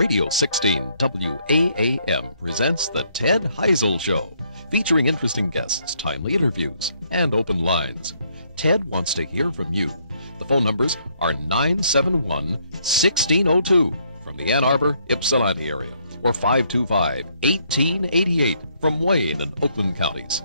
Radio 16 WAAM presents The Ted Heusel Show, featuring interesting guests, timely interviews, and open lines. Ted wants to hear from you. The phone numbers are 971 1602 from the Ann Arbor, Ypsilanti area, or 525 1888 from Wayne and Oakland counties.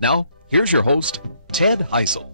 Now, here's your host, Ted Heusel.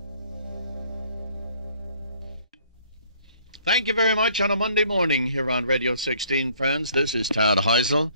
Thank you very much on a Monday morning here on Radio 16, friends. This is Ted Heusel,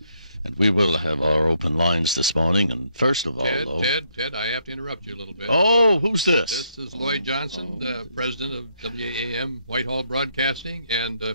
and we will have our open lines this morning. And first of all, Ted, though, Ted, Ted, I have to interrupt you a little bit. oh, who's this? This is Lloyd Johnson, uh, president of WAAM Whitehall Broadcasting, and uh,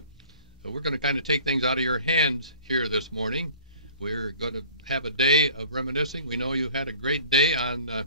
we're going to kind of take things out of your hands here this morning. We're going to have a day of reminiscing. We know you had a great day on uh,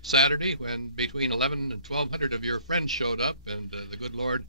Saturday when between 11 and 1,200 of your friends showed up, and uh, the good Lord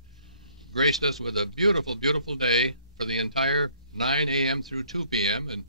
graced us with a beautiful, beautiful day for the entire 9 a.m. through 2 p.m. And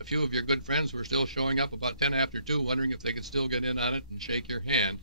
a few of your good friends were still showing up about 10 after 2, wondering if they could still get in on it and shake your hand.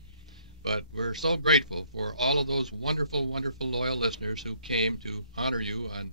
But we're so grateful for all of those wonderful, wonderful, loyal listeners who came to honor you on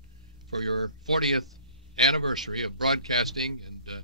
for your 40th anniversary of broadcasting and uh,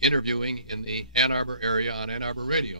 interviewing in the Ann Arbor area on Ann Arbor Radio.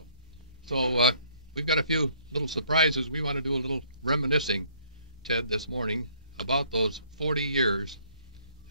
So uh, we've got a few little surprises. We want to do a little reminiscing Ted this morning about those 40 years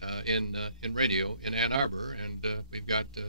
uh, in uh, in radio in Ann Arbor, and uh, we've got uh,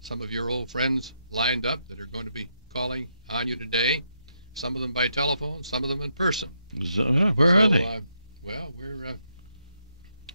some of your old friends lined up that are going to be calling on you today. Some of them by telephone, some of them in person. So, uh, where So, are they? Uh, well, we're uh,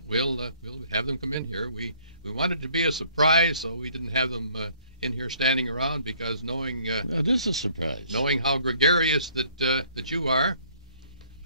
we'll uh, we'll have them come in here. We we wanted to be a surprise, so we didn't have them uh, in here standing around because knowing uh, That is a surprise. knowing how gregarious that uh, that you are,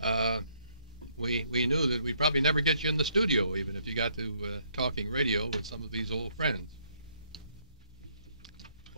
uh, we we knew that we'd probably never get you in the studio, even if you got to uh, talking radio with some of these old friends.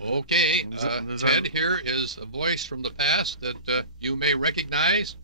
Okay, uh, Ted here is a voice from the past that uh, you may recognize.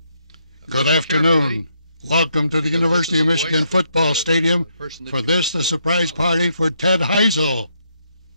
Good afternoon. Welcome to the University of Michigan Football Stadium for this, the surprise party for Ted Heusel.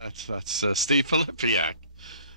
That's that's uh, Steve Filipiak.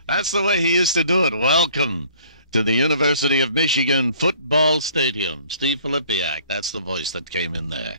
That's the way he used to do it. Welcome to the University of Michigan Football Stadium. Steve Filipiak. That's the voice that came in there.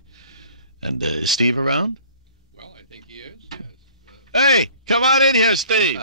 And uh, is Steve around? Well, I think he is. Yes. Hey, come on in here, Steve.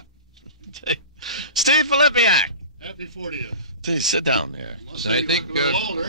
Steve Filipiak. Happy 40th. Hey, sit down there. I think, uh.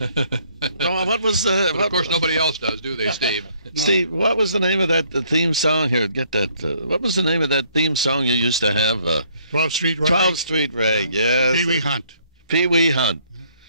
Oh, what was the? But What, of course, nobody else does, do they, Steve? Steve, what was the name of that the theme song? Here, get that. Uh, what was the name of that theme song you used to have? Uh, 12th Street Rag. 12th Street Rag. Yes. Pee Wee Hunt. Pee Wee Hunt.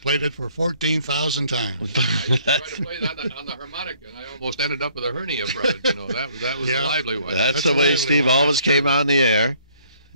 Played it for 14,000 times. I used to to play that on the, on the harmonica, and I almost ended up with a hernia from it. You know, that was that was Yeah. a lively one. That's the way right. Steve always came on the air.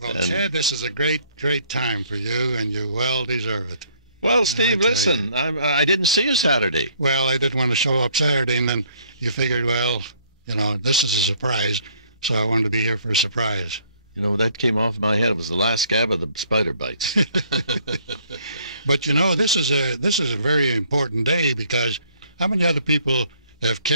Well, And- Ted, this is a great, great time for you, and you well deserve it. Well, Steve, listen, I, I didn't see you Saturday. Well, I didn't want to show up Saturday, and then you figured, well, you know, this is a surprise, so I wanted to be here for a surprise. You know, that came off my head. It was the last scab of the spider bites. But you know, this is a this is a very important day because how many other people have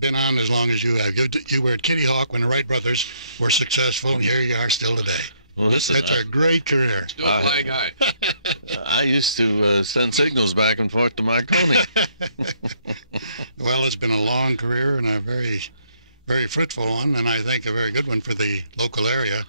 been on as long as you have? You, you were at Kitty Hawk when the Wright brothers were successful, and here you are still today. Well, listen, That's a great career. Still a flying high. I, I used to uh, send signals back and forth to Marconi. Well, it's been a long career and a very, very fruitful one, and I think a very good one for the local area.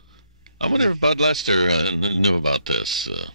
I wonder if Bud Lester uh, knew about this. Uh,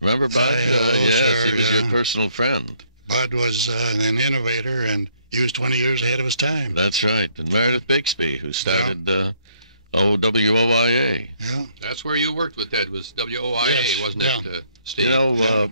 remember Bud? I- Uh, yes, sure, he was yeah. your personal friend. Bud was uh, an innovator, and he was 20 years ahead of his time. That's right. And Meredith Bixby, who started uh, OWOIA. Yeah. That's where you worked with Ted. Was WOIA, Yes, wasn't yeah. it, uh, Steve? You know, Yeah. uh,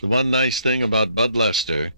the one nice thing about Bud Lester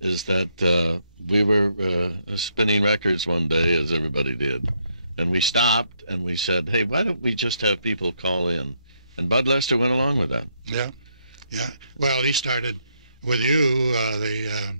is that uh, we were uh, spinning records one day, as everybody did, and we stopped and we said, "Hey, why don't we just have people call in?" And Bud Lester went along with that. Yeah, yeah. Well, he started with you uh, the uh,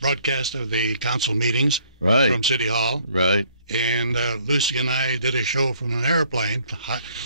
broadcast of the council meetings Right, from City Hall, right. And uh, Lucy and I did a show from an airplane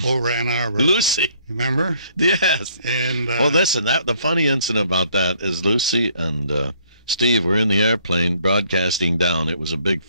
over Ann Arbor. Lucy, Remember? yes. And uh, Well, listen, that the funny incident about that is Lucy and uh, Steve were in the airplane broadcasting down. It was a big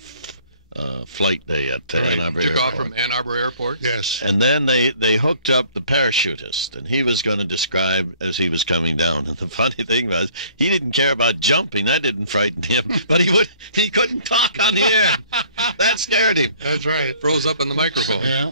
flight day at uh, Ann Arbor Took off from Ann Arbor Airport. Yes. And then they, they hooked up the parachutist, and he was going to describe as he was coming down. And the funny thing was, he didn't care about jumping. That didn't frighten him. But he would he couldn't talk on the air. That scared him. That's right. Froze up in the microphone. Yeah.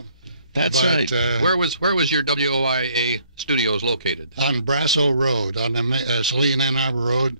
That's but, right. Uh, Where was where was your WOIA studios located? on Brasso Road, on the Ma- uh, Saline Ann Arbor Road,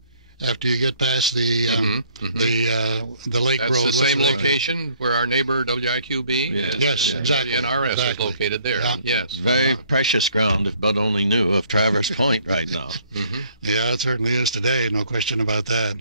after you get past the um, Mhm, mhm. the uh, the Lake That's Road. the same Lake? location where our neighbor WIQB. Yes, Yes, yeah. exactly. The NRS exactly. is located there. Yeah. Yes. Very precious ground, if Bud only knew of Traverse Point right now. hmm Yeah, it certainly is today. No question about that.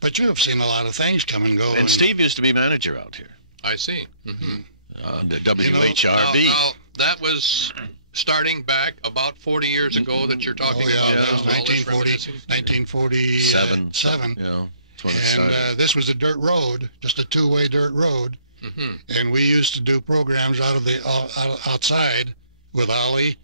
But you have seen a lot of things come and go. And Steve used to be manager out here I see. hmm on the know, WHRV. Now, now, that was starting back about 40 years ago that you're oh talking yeah, about. that was 1940, 1947. Seven. you know, that's when it And uh, this was a dirt road, just a two-way dirt road. Mhm. And we used to do programs out of the out, out- outside with Ollie,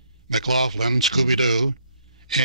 McLaughlin, Scooby-Doo,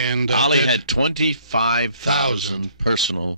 and uh, Ollie had 25,000 personal card,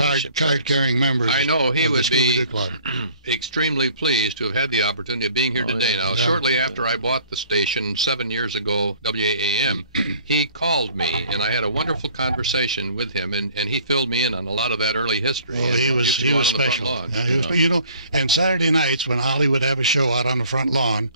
membership card cards. carrying members. I know he of the would be Scooby-Doo Club. extremely pleased to have had the opportunity of being here Oh, today. yeah. Now, Yeah. shortly after I bought the station seven years ago, WAAM, he called me and I had a wonderful conversation with him, and, and he filled me in on a lot of that early history. Well, he was used to he go was out on the front special. lawn. Yeah, he was, Yeah. you know, and Saturday nights when Ollie would have a show out on the front lawn,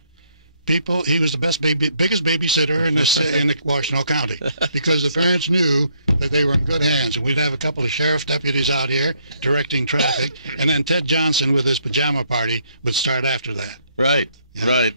people he was the best baby, biggest babysitter in the in the Washtenaw County because the parents knew that they were in good hands. And we'd have a couple of sheriff deputies out here directing traffic, and then Ted Johnson with his pajama party would start after that. Right, Yeah. right.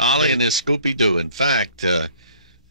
Ollie and his Scooby Doo. In fact, uh,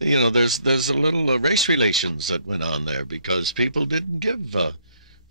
you know, there's there's a little uh, race relations that went on there because people didn't give uh,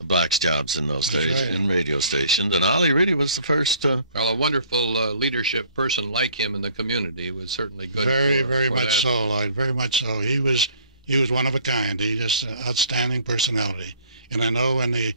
blacks jobs in those That's days right. in radio stations, and Ollie really was the first. Uh, Well, a wonderful uh, leadership person like him in the community was certainly good. very, for- very for much that. so, Lloyd. Very much so. He was he was one of a kind. He just uh, outstanding personality. And I know when the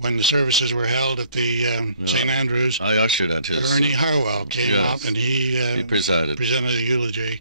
when the services were held at the um, Yeah. St. Andrews, I ushered at his. Ernie Harwell came Yes. up and he, uh, he presided. presented a eulogy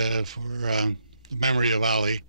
uh, for um, the memory of Ollie.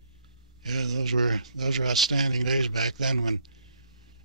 Yeah, those were those were outstanding days back then. When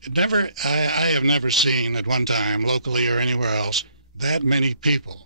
it never, I, I have never seen at one time, locally or anywhere else, that many people,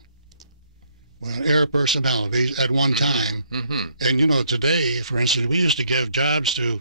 well, air personalities at one time. Mhm. And you know, today, for instance, we used to give jobs to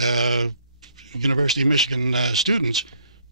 uh, University of Michigan uh, students.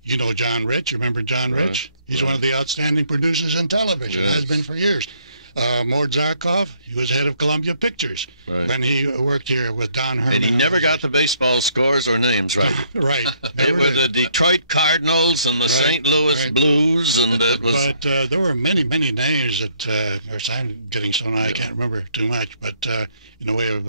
You know John Rich. You remember John Right, Rich? He's right. one of the outstanding producers in television. Has been for years. Uh, Mordjarkov, He was head of Columbia Pictures Right. when he worked here with Don Herman. And he never got the baseball scores or names right. right. It were did. the Detroit Cardinals and the St. Louis right. Blues, and it was. But uh, there were many, many names that, uh, of course, I'm getting so now I can't remember too much, but uh, in the way of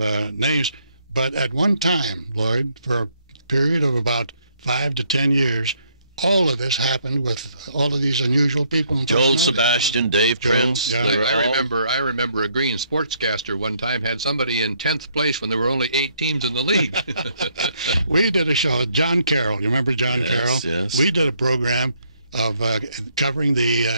uh, names. But at one time, Lloyd, for a period of about five to ten years, all of this happened with all of these unusual people. and Joel personalities. Sebastian, Dave Joel, Prince. yeah. I, I remember. I remember a green sportscaster one time had somebody in tenth place when there were only eight teams in the league. We did a show, John Carroll. You remember John Yes, Carroll? yes. We did a program of uh, covering the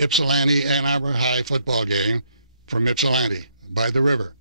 uh, Ypsilanti Ann Arbor High football game from Ypsilanti by the river,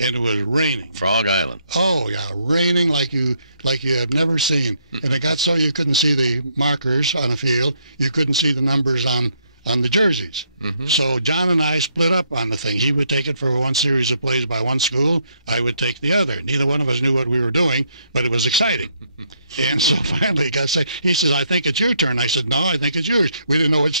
and it was raining. Frog Island. Oh yeah, raining like you like you have never seen. And it got so you couldn't see the markers on the field. You couldn't see the numbers on on the jerseys. Mhm. So John and I split up on the thing. He would take it for one series of plays by one school. I would take the other. Neither one of us knew what we were doing, but it was exciting. and so finally, he got say, he says, "I think it's your turn." I said, "No, I think it's yours." We didn't know which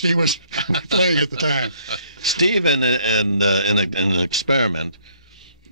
team was playing at the time. Steve, in, a- in, uh, in, a, in an experiment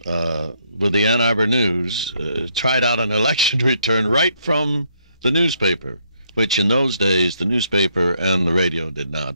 uh, with the Ann Arbor News, uh, tried out an election return right from the newspaper, which in those days the newspaper and the radio did not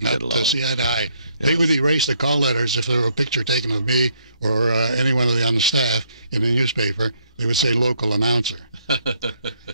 Not get along. to see eye. They would erase the call letters if there were a picture taken of me or uh, anyone of the, on the staff in the newspaper. They would say local announcer.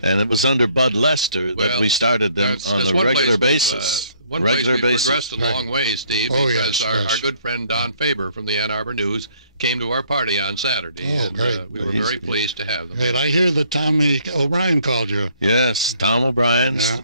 And it was under Bud Lester that Well, we started them That's, on that's a regular place, basis. Uh, one regular place we basis. progressed a Right. long way, Steve, Oh, because yes, our, yes. our good friend Don Faber from the Ann Arbor News came to our party on Saturday, Oh, and great. Uh, we were very pleased to have them. Right, I hear that Tommy O'Brien called you. Yes, Tom O'Brien. Yeah.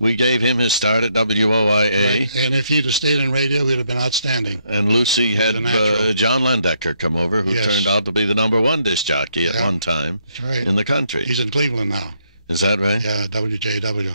We gave him his start at WOIA. Right? And if he'd have stayed in radio, he'd have been outstanding. And Lucy had uh, John Lendecker come over, who Yes. turned out to be the number one disc jockey at Yeah. one time right. in the country. He's in Cleveland now. Is that right? Yeah, WJW.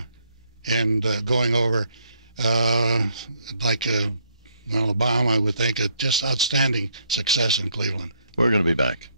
And uh, going over, uh, like uh, well, Obama, I would think, a just outstanding success in Cleveland. We're going to be back.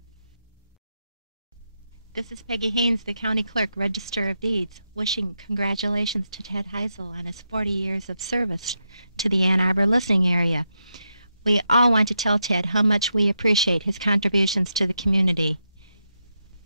This is Peggy Haynes, the County Clerk, Register of Deeds, wishing congratulations to Ted Heusel on his 40 years of service to the Ann Arbor listening area. We all want to tell Ted how much we appreciate his contributions to the community.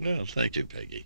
Well, thank you, Peggy.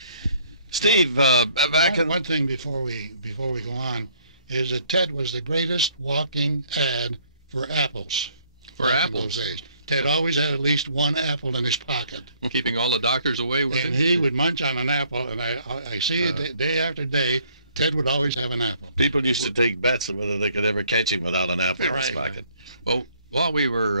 Steve, uh, back one, in one thing before we before we go on is that Ted was the greatest walking ad for apples. For back in apples. those days. Ted always had at least one apple in his pocket, Keeping all the doctors away with and him. he would munch on an apple. And I I, I see it Uh. day- day after day. Ted would always have an apple. people used to take bets on whether they could ever catch him without an apple in his Right. pocket. Well, while we were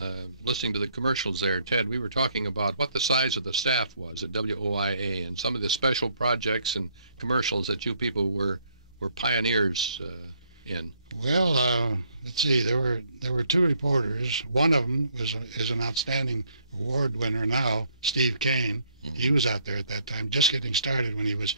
uh, uh, listening to the commercials there, Ted, we were talking about what the size of the staff was at WOIA and some of the special projects and commercials that you people were were pioneers uh, in. Well, uh, let's see. There were there were two reporters. One of them was is an outstanding award winner now, Steve Kane. He was out there at that time, just getting started when he was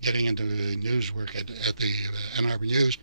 getting into the news work at, at the uh, Ann Arbor News.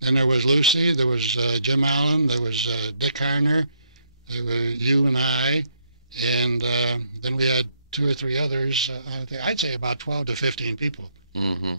Then there was Lucy. There was uh, Jim Allen. There was uh, Dick Harner. There were you and I, and uh, then we had two or three others. Uh, I'd say about 12 to 15 people. hmm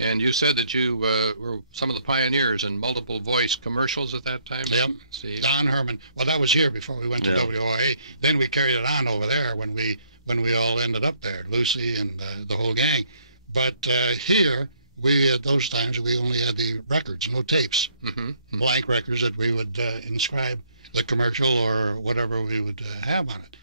And you said that you uh, were some of the pioneers in multiple voice commercials at that time. Yep. Steve. Don Herman. Well, that was here before we went to Yeah. WOA. Then we carried it on over there when we when we all ended up there, Lucy and uh, the whole gang. But uh, here, we at those times we only had the records, no tapes, hmm blank records that we would uh, inscribe the commercial or whatever we would uh, have on it.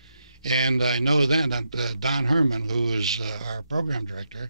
And I know then that uh, Don Herman, who was uh, our program director,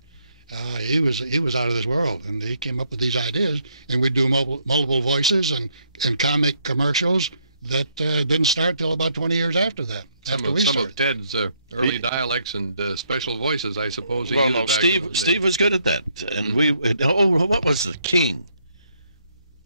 uh, he was he was out of this world, and he came up with these ideas, and we'd do multiple, multiple voices and, and comic commercials that uh, didn't start till about 20 years after that. Some after of we some of Ted's uh, early He- dialects and uh, special voices, I suppose. Well, no, Steve. Steve was good at that, and we. Oh, what was the king?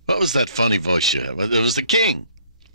What was that funny voice you have? It was the king.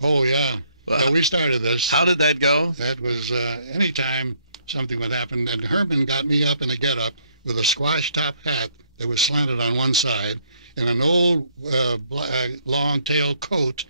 Oh yeah. Well, Well, we started this. how did that go? That was uh, anytime something would happen. And Herman got me up in a get-up with a squash top hat that was slanted on one side and an old uh, uh, long tail coat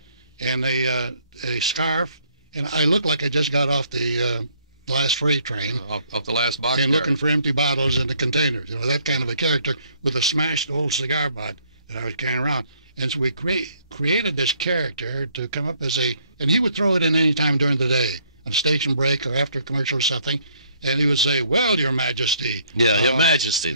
and a, uh, a scarf. And I looked like I just got off the uh, last freight train off, off the last box and looking for empty bottles in the containers. You know, that kind of a character with a smashed old cigar butt that I was carrying around. And so we crea- created this character to come up as a, and he would throw it in any time during the day, on station break or after a commercial or something, and he would say, "Well, Your Majesty, Yeah, Your Uh, Majesty. uh,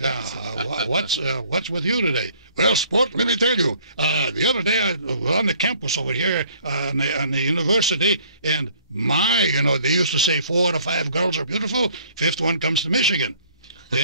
that's what's uh, what's with you today?" Well, sport, let me tell you. Uh, the other day I was on the campus over here uh, on, the, on the university, and my, you know, they used to say four out of five girls are beautiful. Fifth one comes to Michigan.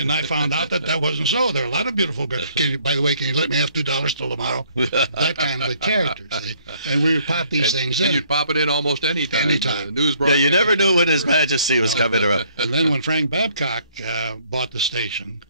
And I found out that that wasn't so. There are a lot of beautiful girls. Can you, by the way, can you let me have two dollars till tomorrow? That kind of a character, see. And we would pop these and, things and in. you'd pop it in almost any time. Anytime. Uh, news yeah, you never knew when His Majesty was coming around. And then when Frank Babcock uh, bought the station,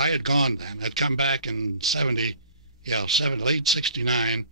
I had gone then. I'd come back in 70, yeah, seven, late 69.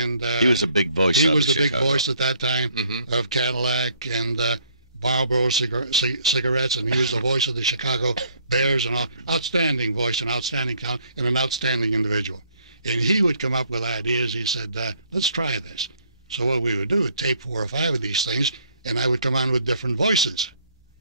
And uh, He was a big voice. he was of the big voice at that time Mhm. of Cadillac and uh, Marlboro cigar- c- cigarettes, and he was the voice of the Chicago Bears, and all. outstanding voice, and outstanding talent, and an outstanding individual. And he would come up with ideas. He said, uh, "Let's try this." So what we would do would tape four or five of these things, and I would come on with different voices,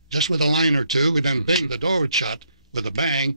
just with a line or two. And then bing, the door would shut with a bang,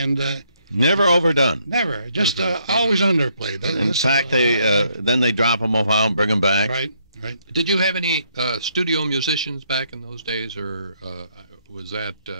and uh, Never overdone. never, just uh, always underplayed. That- In fact, they uh, then they drop him off and bring them back. right, right. Did you have any uh, studio musicians back in those days, or uh, was that? Uh,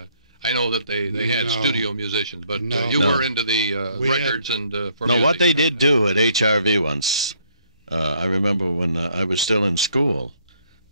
I know that they, they had No. studio musicians, but No. uh, you No. were into the uh, We had- records and uh, for No, music. what they did do at HRV once, uh, I remember when uh, I was still in school,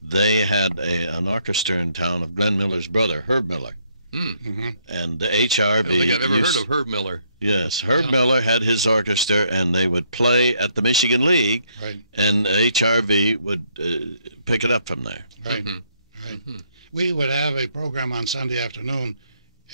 they had a, an orchestra in town of Glenn Miller's brother, Herb Miller. Hmm And the I HRV. don't think I've ever used- heard of Herb Miller. Yes, Herb Yeah. Miller had his orchestra, and they would play at the Michigan League, Right, and HRV would uh, pick it up from there. right. Mhm. Right. Mhm. We would have a program on Sunday afternoon.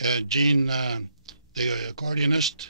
Uh, Gene, uh, the accordionist,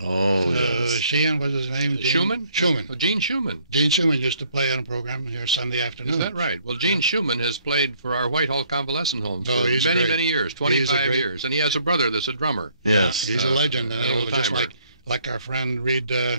Oh, uh, yes. Sheehan was his name. Gene- Schumann? Schumann. Oh, Gene Schumann. Gene Schumann used to play on a program here Sunday afternoon. Is that right? Well, Gene Schumann has played for our Whitehall Convalescent Home Oh, for he's many, great. many years, 25 years, and he has a brother that's a drummer. Yes. He's a Uh, legend. an And old just like like our friend Reed uh,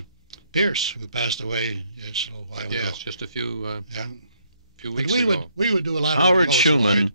Pierce, who passed away just a little while Yes, ago. just a few uh, Yeah. few But weeks we ago. would we would do a lot of Howard remotes, Schumann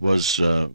was uh,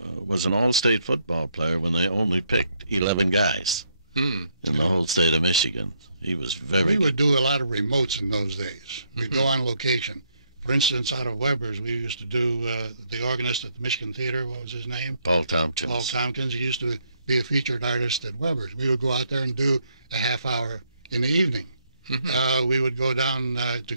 uh, was an all-state football player when they only picked 11 guys Hmm. in the whole state of Michigan. He was very We good. would do a lot of remotes in those days. We'd go on location. For instance, out of Weber's, we used to do uh, the organist at the Michigan Theater. What was his name? Paul Tompkins. Paul Tompkins. He used to be a featured artist at Weber's. We would go out there and do a half hour in the evening. Mhm. Uh, we would go down uh, to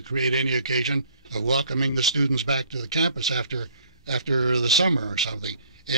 create any occasion of welcoming the students back to the campus after after the summer or something.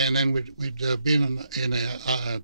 And then we'd, we'd uh, be in, in a uh,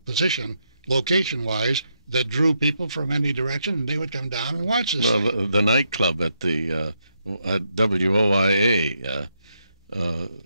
position, location-wise, that drew people from any direction, and they would come down and watch this Well, the, the nightclub at the uh, at WOIA. Uh, uh,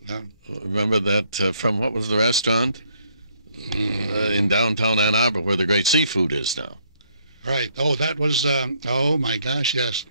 Yeah. Remember that uh, from what was the restaurant uh, in downtown Ann Arbor where the great seafood is now? Right. Oh, that was, um, oh my gosh, yes.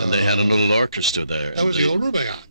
And they had a little orchestra there. That was They- the old Rubaiyat.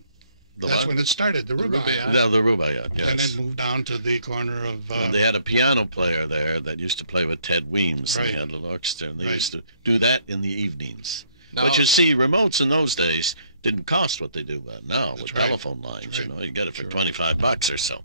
The That's what? when it started, the The Rubaiyat. Rubaiyat. No, the Rubaiyat, yes. And then moved down to the corner of, uh, And they had a piano player there that used to play with Ted Weems. Right. they had a little orchestra, and they Right. used to do that in the evenings. Now, But you see, remotes in those days didn't cost what they do uh, now That's with right. telephone lines. That's You know, you get it for Sure. 25 bucks or so.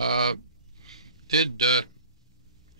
uh, did uh,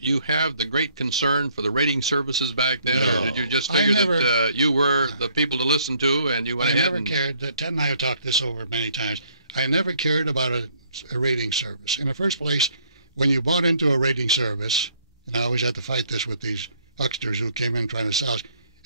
you have the great concern for the rating services back then, or did you just figure never- that uh, you were the people to listen to, and you went I ahead never and cared. that Ted and I have talked this over many times. I never cared about a, a rating service. In the first place, when you bought into a rating service, and I always had to fight this with these hucksters who came in trying to sell us,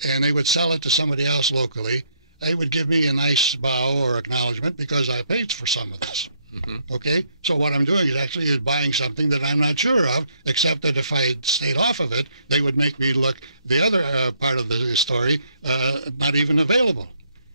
and they would sell it to somebody else locally, they would give me a nice bow or acknowledgement because I paid for some of this. Mhm. Okay, so what I'm doing is actually is buying something that I'm not sure of, except that if I stayed off of it, they would make me look the other uh, part of the story uh, not even available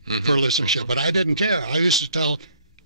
Mhm. for listenership. But I didn't care. I used to tell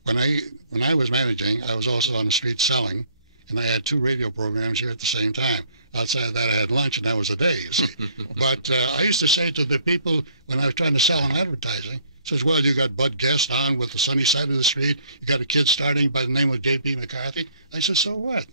when I when I was managing, I was also on the street selling, and I had two radio programs here at the same time. Outside of that, I had lunch, and that was a day. You see. but uh, I used to say to the people when I was trying to sell them advertising, says, "Well, you got Bud Guest on with the sunny side of the street. You got a kid starting by the name of J.P. McCarthy." I said, "So what?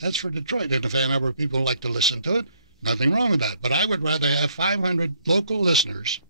That's for Detroit. And if Ann Arbor people like to listen to it, nothing wrong with that. But I would rather have 500 local listeners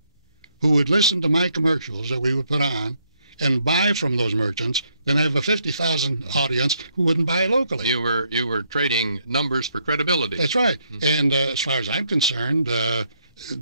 who would listen to my commercials that we would put on and buy from those merchants than have a 50,000 audience who wouldn't buy locally. you were you were trading numbers for credibility. That's right. And uh, as far as I'm concerned, uh,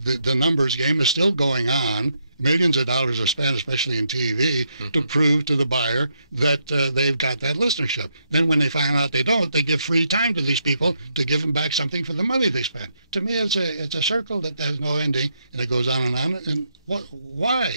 the, the numbers game is still going on. Millions of dollars are spent, especially in TV, to prove to the buyer that uh, they've got that listenership. Then when they find out they don't, they give free time to these people to give them back something for the money they spent. To me, it's a it's a circle that has no ending, and it goes on and on. And what, why?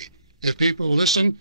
If people listen,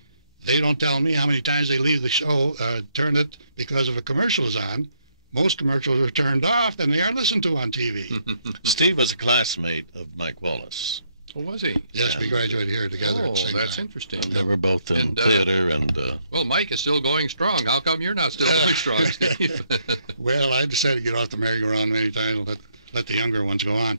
they don't tell me how many times they leave the show, uh, turn it because of a commercial is on. Most commercials are turned off, then they are listened to on TV. Steve was a classmate of Mike Wallace. Oh, was he? Yes, we graduated here together. Oh, at the same that's time. interesting. They were both in And, uh, theater and uh, Well, Mike is still going strong. How come you're not still going strong, Steve? Well, I decided to get off the merry-go-round many times and let, let the younger ones go on.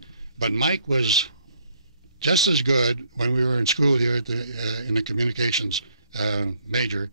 But Mike was just as good when we were in school here at the, uh, in the communications uh, major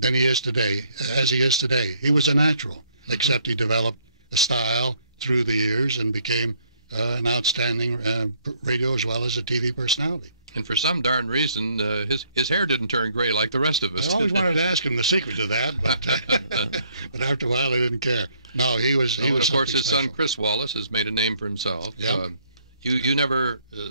than he is today, as he is today. He was a natural, except he developed a style through the years and became uh, an outstanding uh, radio as well as a TV personality. and for some darn reason, uh, his his hair didn't turn gray like the rest of us. I always wanted to ask him the secret to that, but but after a while I didn't care. No, he was he Well, was of course, his son. Chris Wallace has made a name for himself. Yep. Um, you you never uh,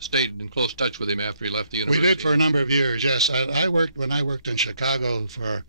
stayed in close touch with him after he left the university. We did for a number of years. Yes, I, I worked when I worked in Chicago for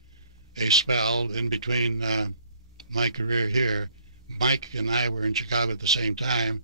a spell in between uh, my career here. Mike and I were in Chicago at the same time,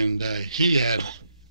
and uh, he had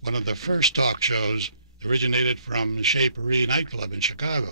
one of the first talk shows originated from the Chez Paris nightclub in Chicago.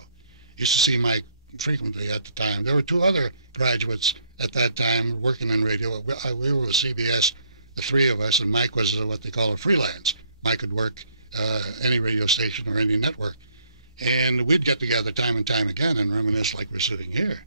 Used to see Mike frequently at the time. There were two other graduates at that time working in radio. We, I, we were with CBS, the three of us, and Mike was uh, what they call a freelance. Mike could work uh, any radio station or any network. And we'd get together time and time again and reminisce like we're sitting here.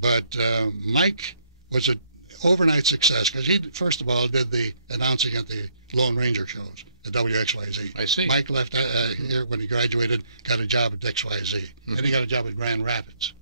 But uh, Mike was an overnight success because he, first of all, did the announcing at the Lone Ranger shows at WXYZ. I see. Mike left uh, here when he graduated, got a job at XYZ. Then he got a job at Grand Rapids.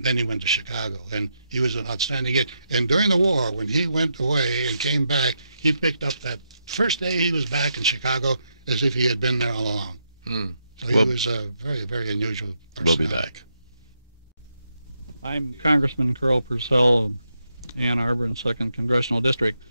then he went to Chicago, and he was an outstanding hit. And during the war, when he went away and came back, he picked up that first day he was back in Chicago as if he had been there all along. Hmm. So he Well- was a very, very unusual person. We'll be back. I'm Congressman Carl Pursell of Ann Arbor and Second Congressional District.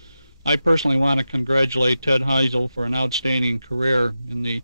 I personally want to congratulate Ted Heusel for an outstanding career in the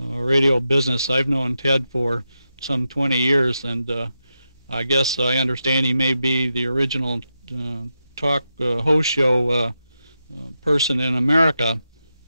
uh, radio business. I've known Ted for some 20 years, and uh, I guess I understand he may be the original uh, talk uh, host show uh, uh, person in America.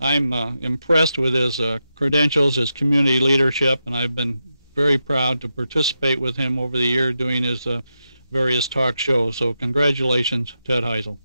I'm impressed with his credentials, his community leadership, and I've been very proud to participate with him over the year doing his various talk shows. So congratulations, Ted Heusel.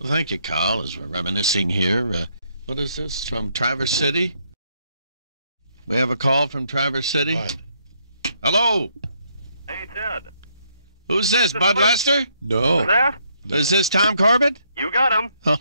Well, thank you, Carl, as we're reminiscing here. Uh, what is this, from Traverse City? We have a call from Traverse City? Right. Hello? Hey, Ted. Who's this, Bud Lester? No. That? Is this Tom Corbett? You got him.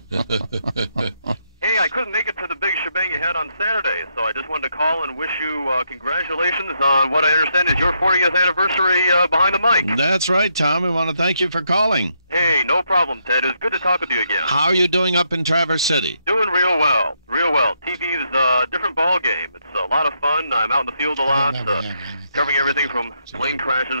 Hey, I couldn't make it to the big shebang you had on Saturday, so I just wanted to call and wish you uh, congratulations on what I understand is your 40th anniversary uh, behind the mic. That's right, Tom. We want to thank you for calling. Hey, no problem, Ted. It's good to talk with you again. How are you doing up in Traverse City? Doing real well, real well. TV's a different ball game. It's a lot of fun. I'm out in the field a lot, uh, covering everything from plane crashes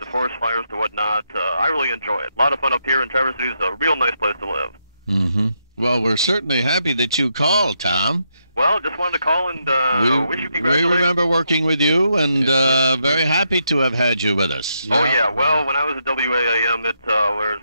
to forest fires to whatnot. Uh, I really enjoy it. A lot of fun up here in Traverse City. It's a real nice place to live. Mm-hmm. Well, we're certainly happy that you called, Tom. Well, just wanted to call and uh, wish you we remember working with you and uh, very happy to have had you with us. Oh yeah, well, when I was at WAAM, it uh, was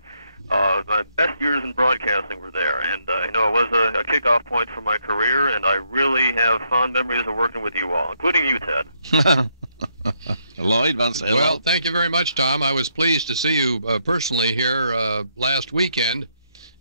uh, my best years in broadcasting were there, and uh, you know it was a, a kickoff point for my career, and I really have fond memories of working with you all, including you, Ted. Lloyd wants Well, thank you very much, Tom. I was pleased to see you uh, personally here uh, last weekend,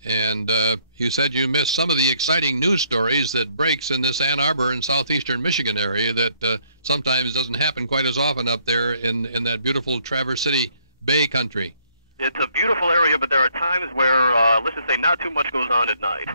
and uh, you said you missed some of the exciting news stories that breaks in this Ann Arbor and southeastern Michigan area that uh, sometimes doesn't happen quite as often up there in, in that beautiful Traverse City Bay country. It's a beautiful area, but there are times where, uh, let's just say, not too much goes on at night.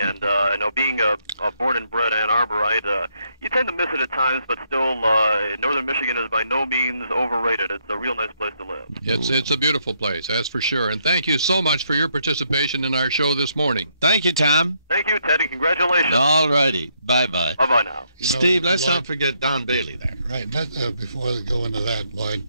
And uh, you know, being a, a born and bred Ann Arborite, uh, you tend to miss it at times, but still, uh, northern Michigan is by no means overrated. It's a real nice place to live. It's, it's a beautiful place, that's for sure. And thank you so much for your participation in our show this morning. Thank you, Tom. Thank you, Ted, and congratulations. All righty. Bye-bye. Bye bye now. Steve, let's Lloyd- not forget Don Bailey there. Right. That, uh, before we go into that, Lloyd,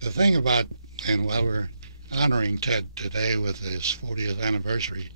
the thing about, and while we're honoring Ted today with his 40th anniversary,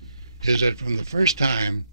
is that from the first time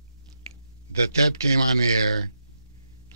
that Ted came on the air,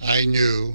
I knew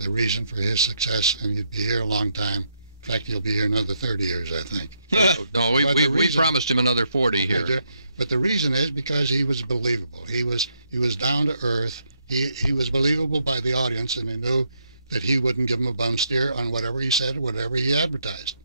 the reason for his success, and he'd be here a long time. In fact, he'll be here another 30 years, I think. No, we, we, the we promised him another 40 here. But the reason is because he was believable. He was he was down to earth. He he was believable by the audience, and they knew that he wouldn't give them a bum steer on whatever he said or whatever he advertised.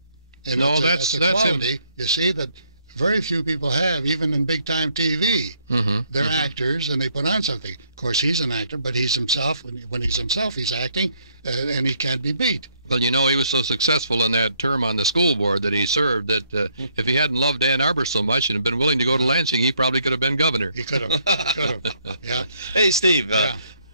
And No, it's a- that's- it's a that's him. quality you see that very few people have, even in big time TV. hmm They're actors and they put on something. Of course, he's an actor, but he's himself. When, when he's himself, he's acting, uh, and he can't be beat. Well, you know, he was so successful in that term on the school board that he served that uh, if he hadn't loved Ann Arbor so much and had been willing to go to Lansing, he probably could have been governor. He could have. could have. Yeah. Hey, Steve, uh,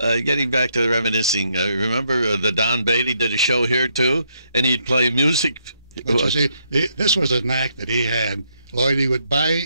uh, getting back to the reminiscing, uh, remember uh, the Don Bailey did a show here too, and he'd play music. But you see, the- this was a knack that he had. Lloyd, he would buy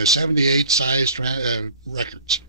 uh, 78 size tra- uh, records,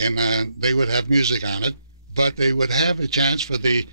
and uh, they would have music on it, but they would have a chance for the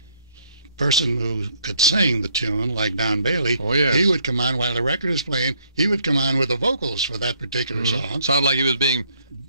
person who could sing the tune, like Don Bailey. Oh, yes. He would come on while the record is playing. He would come on with the vocals for that particular Mhm. song, Sounded like he was being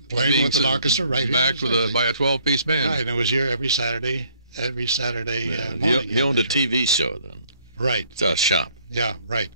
playing being with an orchestra right here. backed with a, by a 12-piece band. Right, and it was here every Saturday, every Saturday uh, he, morning. he owned a TV show then. Right. It's a shop. Yeah, right.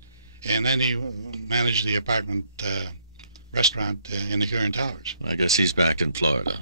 And then he managed the apartment uh, restaurant uh, in the Huron Towers. I guess he's back in Florida.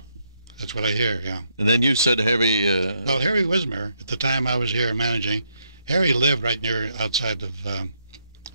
That's what I hear, yeah. And then you said Harry. Uh, Well, Harry Wismer, at the time I was here managing, Harry lived right near outside of um,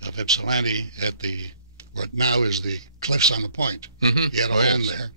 of Ypsilanti at the what now is the Cliffs on the Point. Mhm. He had a Oh, home yes. there.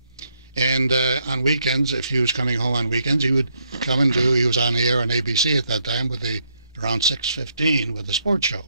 And uh, on weekends, if he was coming home on weekends, he would come and do. He was on the air on ABC at that time with the around 6:15 with the sports show.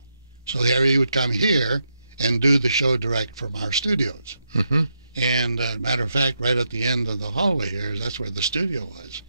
So Harry would come here and do the show direct from our studios. Mhm. And uh, matter of fact, right at the end of the hallway here, that's where the studio was.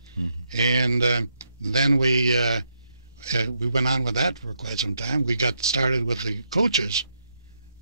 And uh, then we uh, uh, we went on with that for quite some time. We got started with the coaches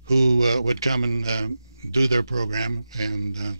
who uh, would come and um, do their program, and uh,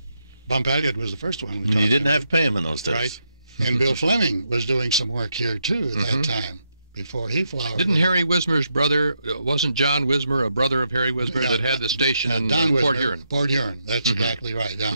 Bump Elliott was the first one. We You didn't about. have to pay him in those days. Right. And Bill Fleming was doing some work here too at Mhm. that time before he flowered. Didn't Harry Wismer's brother, uh, wasn't John Wismer a brother of Harry Wismer Yeah, that had the station in uh, was Port Huron? Port Huron. That's Mhm. exactly right. Yeah.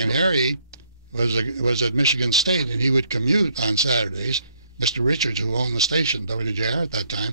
And Harry was a, was at Michigan State, and he would commute on Saturdays. Mr. Richards, who owned the station WJR at that time,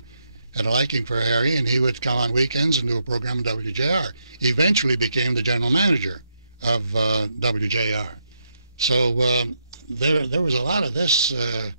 had a liking for Harry, and he would come on weekends and do a program on WJR. He eventually became the general manager of uh, WJR. So um, there there was a lot of this uh,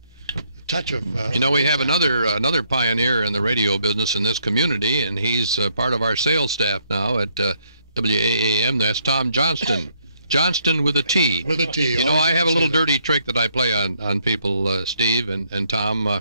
touch of. Uh, You know, we have another another pioneer in the radio business in this community, and he's uh, part of our sales staff now at uh, WAAM. That's Tom Johnston. Johnston with a T. with a T. You know, I have a little dirty trick that I play on, on people, uh, Steve and, and Tom. Uh,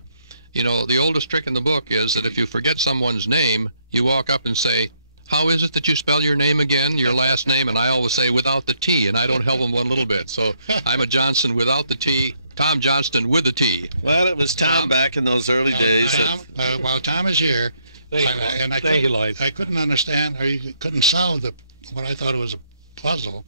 you know, the oldest trick in the book is that if you forget someone's name, you walk up and say, how is it that you spell your name again, your last name? And I always say without the T, and I don't help them one little bit. So I'm a Johnson without the T, Tom Johnston with the T. Well, it was Tom back in those early days. Tom, uh, while Tom is here, I- and I, Lloyd. I couldn't understand, or you couldn't solve the what I thought was a puzzle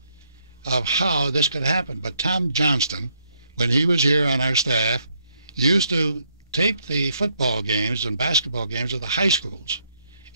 of how this could happen. But Tom Johnston, when he was here on our staff, used to tape the football games and basketball games of the high schools,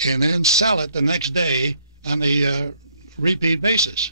and then sell it the next day on a uh, repeat basis.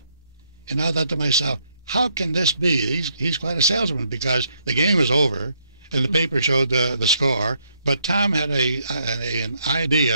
And I thought to myself, how can this be? He's, he's quite a salesman because the game was over and the mm-hmm. paper showed the, the score, but Tom had a, a an idea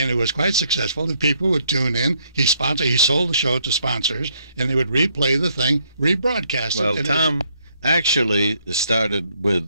and it was quite successful. The people would tune in. He sponsored, he sold the show to sponsors and they would replay the thing, rebroadcast it. Well, it- Tom actually started with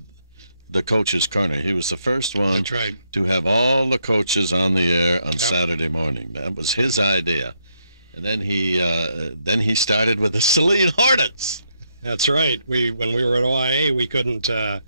the coach's corner. He was the first one right. to have all the coaches on the air on Saturday morning. That was his idea. And then he uh, then he started with the Saline Hornets. That's right. We when we were at OIA, we couldn't. Uh,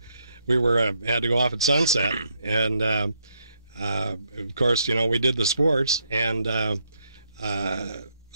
we were uh, had to go off at sunset, and uh, uh, of course, you know, we did the sports, and uh, uh,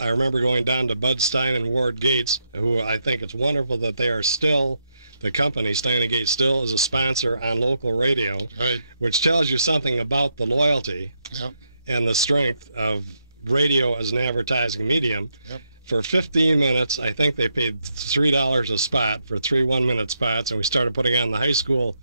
I remember going down to Bud Stein and Ward Gates, who I think it's wonderful that they are still. The company Stein and Gates still is a sponsor on local radio, Right. which tells you something about the loyalty Yep. and the strength of radio as an advertising medium. Yep. For 15 minutes, I think they paid three dollars a spot for three one-minute spots, and we started putting on the high school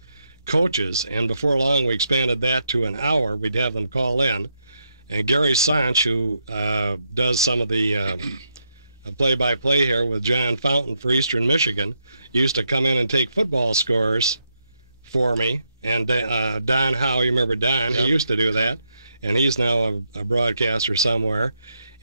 coaches. And before long, we expanded that to an hour. We'd have them call in, and Gary Sanch, who uh, does some of the uh, play-by-play here with John Fountain for Eastern Michigan, used to come in and take football scores for me. And uh, Don Howe, you remember Don? Yep. He used to do that, and he's now a, a broadcaster somewhere.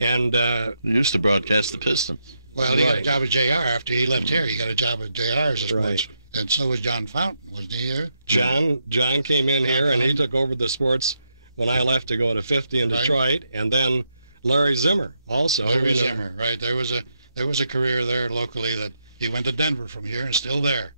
And uh, He used to broadcast the Pistons. Well, he got a job at JR after he left here. He got a job at JR as a Right. sports. And so was John Fountain, wasn't he here? John John came in here and he took over the sports when I left to go to 50 in Right. Detroit, and then Larry Zimmer also. Larry you know, Zimmer, right? There was a there was a career there locally that he went to Denver from here and still there,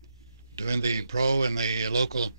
doing the pro and the local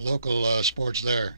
local uh, sports there.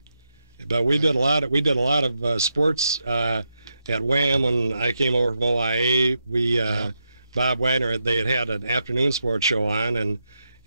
But we did a lot of we did a lot of uh, sports uh, at Wham when I came over from OIA. We uh, Bob Wagner they had had an afternoon sports show on, and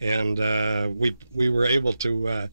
and uh, we we were able to. Uh,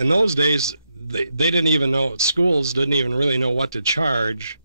in those days, they they didn't even know schools didn't even really know what to charge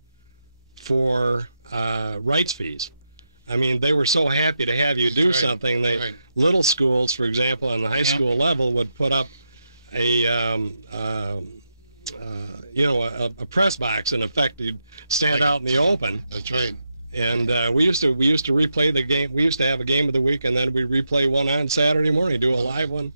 for uh, rights fees. I mean, they were so happy to have you do Right, something. They right. little schools, for example, on the high Yeah. school level, would put up a um, um, uh, you know a, a press box. In effect, you'd stand out in the open, That's right. and uh, we used to we used to replay the game. We used to have a game of the week, and then we replay one on Saturday morning, do a live one.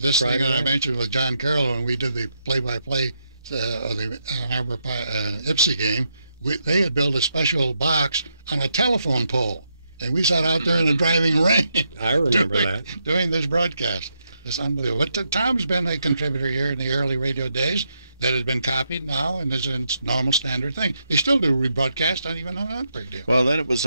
This Friday thing that I mentioned with John Carroll when we did the play-by-play uh, of the Ann Arbor uh, Ipsy game, we, they had built a special box on a telephone pole, and we sat out there in the driving rain I remember doing, that. doing this broadcast. It's unbelievable. But Tom's been a contributor here in the early radio days that has been copied now and is a normal standard thing. They still do rebroadcast on even on that radio. Well, then it was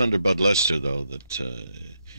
under Bud Lester, though, that uh,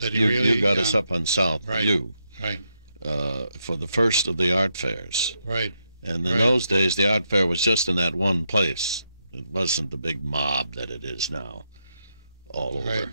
That he you, really you got us up on South Right. View Right. uh, for the first of the art fairs. Right. And in Right. those days, the art fair was just in that one place. It wasn't the big mob that it is now, all over. Right.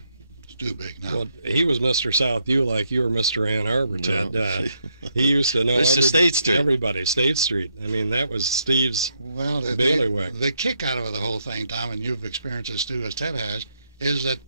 It's too big now. Well, he was Mr. South U like you were Mr. Ann Arbor, Ted. No. Uh, he used to know Mr. every- State Street. everybody. State Street. I mean, that was Steve's. Well, the, the, Bailiwick. the kick out of the whole thing, Tom, and you've experienced this too, as Ted has, is that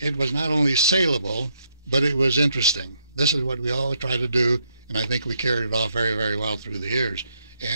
it was not only saleable, but it was interesting. This is what we always try to do, and I think we carried it off very, very well through the years.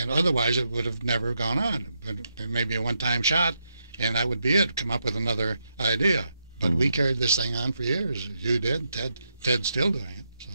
And otherwise, it would have never gone on. But it may be a one-time shot, and that would be it. Come up with another idea. But we carried this thing on for years. You did. Ted. Ted's still doing it. So.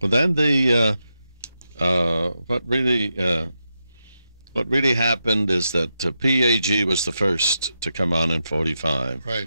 But then the uh, uh, what really uh, what really happened is that uh, PAG was the first to come on in '45, Right.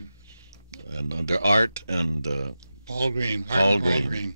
and under Art and uh, Paul Green. Art Paul Paul Green. Green.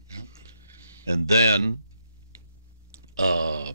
yeah. and then uh,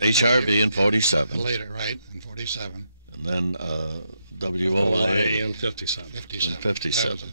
HRV in '47, Later, right, in 47, and then uh, WOA. OIA in 57. 57. 57. That was it.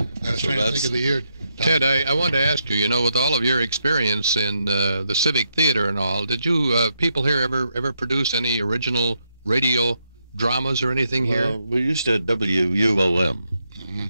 I was So trying to think of the year. Ted, I, I wanted to ask you, you know, with all of your experience in uh, the Civic Theater and all, did you uh, people here ever ever produce any original radio dramas or anything here? Well, we used to at WUOM. Mhm.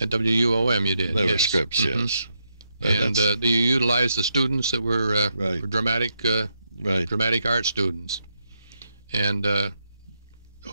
At WUOM you did, There were yes. scripts, Mhm. yes. And that's- uh, do you utilize the students that were, uh, Right. were dramatic uh, right. dramatic art students? And uh,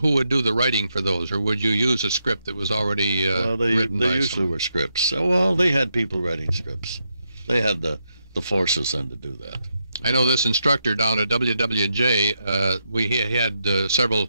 who would do the writing for those, or would you use a script that was already uh, Well, they, written they by usually someone? were scripts. So, well, they had people writing scripts. They had the, the forces then to do that. I know this instructor down at WWJ, uh, we he had uh, several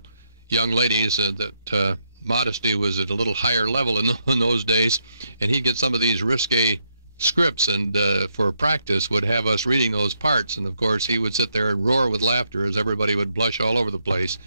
young ladies uh, that uh, modesty was at a little higher level in, in those days, and he'd get some of these risque scripts and uh, for practice would have us reading those parts, and of course he would sit there and roar with laughter as everybody would blush all over the place.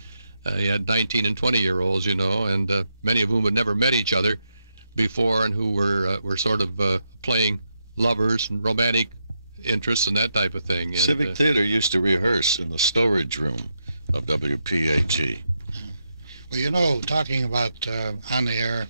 Uh, he had 19 and 20 year olds, you know, and uh, many of whom had never met each other before and who were uh, were sort of uh, playing lovers and romantic interests and that type of thing. And, Civic uh, Theater used to rehearse in the storage room of WPAG. Well, you know, talking about uh, on-the-air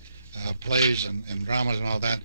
uh, plays and, and dramas and all that,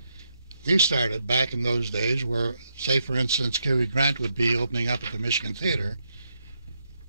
we started back in those days where, say, for instance, Cary Grant would be opening up at the Michigan Theater.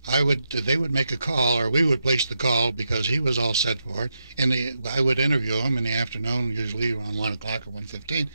I would, they would make a call, or we would place the call because he was all set for it, and the, I would interview him in the afternoon, usually around one o'clock or one fifteen,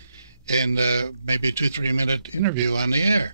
and uh, maybe a two, three minute interview on the air.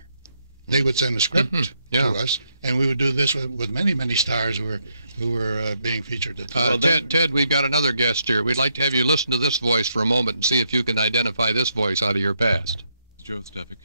They would send a script Mhm, yeah. to us, and we would do this with, with many, many stars who were who were uh, being featured at the Uh. Ted, Ted, we've got another guest here. We'd like to have you listen to this voice for a moment and see if you can identify this voice out of your past. Joe Stefik.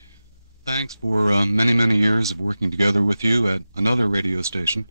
Thanks for uh, many, many years of working together with you at another radio station.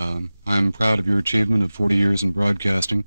Um, I'm proud of your achievement of 40 years in broadcasting.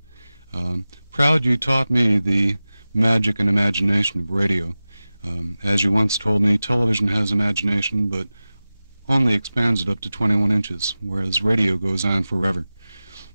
Um, proud you taught me the magic and imagination of radio. Um, as you once told me, television has imagination, but only expands it up to 21 inches, whereas radio goes on forever.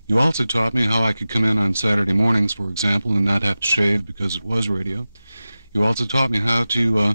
You also taught me how I could come in on Saturday mornings, for example, and not have to shave because it was radio. You also taught me how to uh,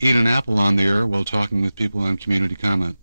eat an apple on the air while talking with people on community comment.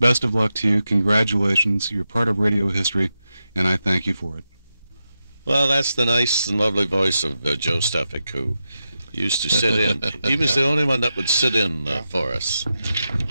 Best of luck to you. Congratulations. You're part of radio history, and I thank you for it. Well, that's the nice and lovely voice of uh, Joe Stefik, who used to sit in. he was the only one that would sit in uh, for us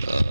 uh,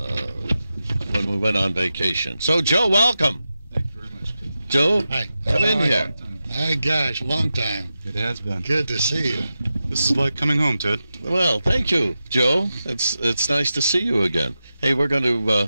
when we went on vacation. So, Joe, welcome. Thank you very much. Joe, Hi. come in here. My gosh, long time. It has been. Good to see you. This is like coming home, Ted. Well, thank you, Joe. It's it's nice to see you again. Hey, we're going to. Uh,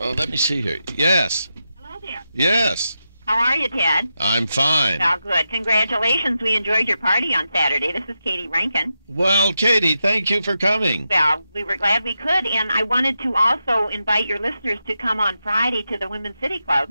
oh, let me see here. Yes, Hello there. yes, How are you, Ted? I'm fine. Oh, good. Congratulations. We enjoyed your party on Saturday. This is Katie Rankin. Well, Katie, thank you for coming. Well, we were glad we could, and I wanted to also invite your listeners to come on Friday to the Women's City Club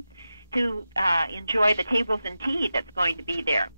to uh, enjoy the tables and tea that's going to be there.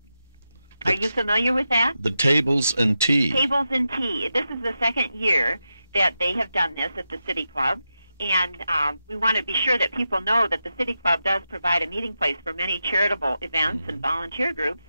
Are you familiar with that? The tables and tea. Tables and tea. This is the second year that they have done this at the City Club, and um, we want to be sure that people know that the City Club does provide a meeting place for many charitable events and volunteer groups.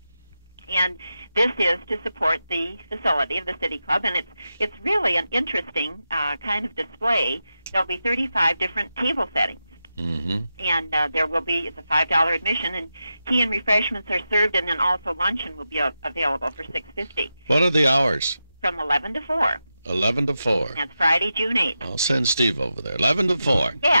And this is to support the facility of the City Club, and it's it's really an interesting uh, kind of display. There'll be 35 different table settings Mm-hmm. and uh, there will be it's a five dollar admission, and tea and refreshments are served, and then also luncheon will be available for six fifty What are the hours? from eleven to four. 11 to 4. And that's Friday, June eighth. I'll send Steve over there. 11 to 4. Yeah,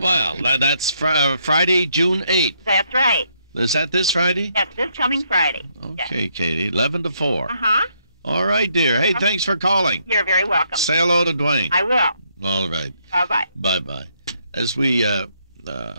Well, that- that's fr- Friday, June 8th. that's right. Is that this Friday? That's this coming Friday. Okay, Katie. 11 to 4. Uh huh. All right, dear. Hey, thanks for calling. You're very welcome. Say hello to Dwayne. I will. All right. Bye bye. Bye bye. As we, uh, uh,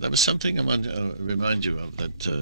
there was something I want to uh, remind you of that uh,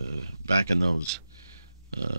back in those uh,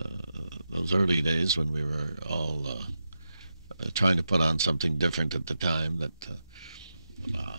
those early days when we were all uh, trying to put on something different at the time that uh, uh,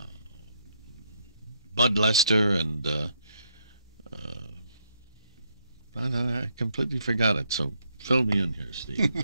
Bud Lester and uh, uh, I, completely forgot it. So fill me in here, Steve.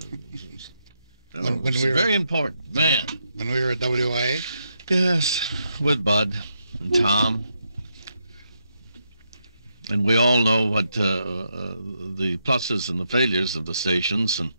When- when we were- very important, man. When we were at WIA, Yes, with Bud and Tom. And we all know what uh, uh, the pluses and the failures of the stations. And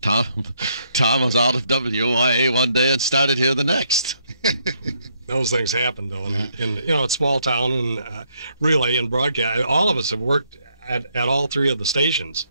Tom, Tom was out of WIA one day and started here the next. those things happen though in you know it's small town and uh, really in broadcast all of us have worked at, at all three of the stations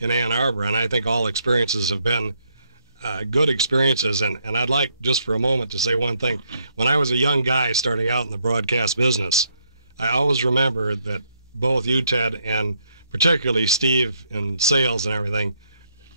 in ann arbor and i think all experiences have been uh, good experiences and, and i'd like just for a moment to say one thing when i was a young guy starting out in the broadcast business i always remember that both you ted and particularly steve in sales and everything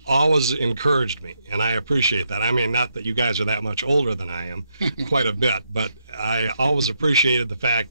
always encouraged me, and I appreciate that. I mean, not that you guys are that much older than I am, quite a bit, but I always appreciated the fact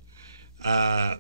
uh,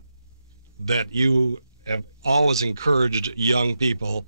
that you have always encouraged young people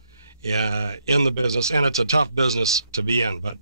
uh, in the business, and it's a tough business to be in, but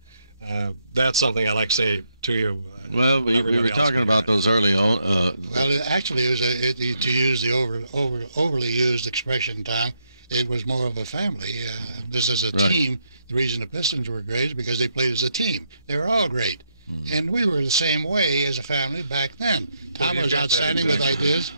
uh, that's something I like to say to you. uh, Well, we, we were talking about those early on. Uh, well, it- actually, it was a, it, to use the over, over, overly used expression, Tom. It was more of a family. Uh, this is a Right. team. The reason the Pistons were great is because they played as a team. They were all great, Hmm. and we were the same way as a family back then. Tom you've was outstanding with ideas,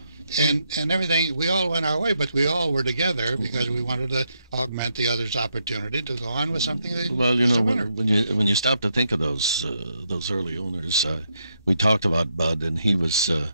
and and everything. We all went our way, but we all were together because we wanted to augment the other's opportunity to go on with something. That Well, you know, when, winner. when you when you stop to think of those uh, those early owners, uh, we talked about Bud, and he was uh,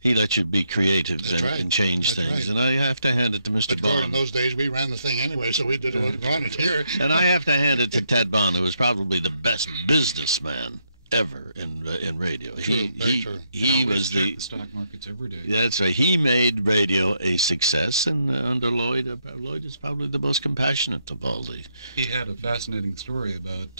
he let you be creative and, right. and change That's things. right. And I have to hand it to Mr. But Gordon, in those days, we ran the thing anyway, so we did what we wanted here. and I have to hand it to Ted Bond, who was probably the best businessman ever in uh, in radio. he he, true. he Always was the the stock markets every day. That's right. He made radio a success, and uh, under Lloyd, uh, Lloyd is probably the most compassionate of all the. He had a fascinating story about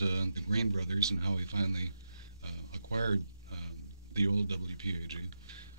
uh, the Green brothers and how he finally uh, acquired um, the old WPAG.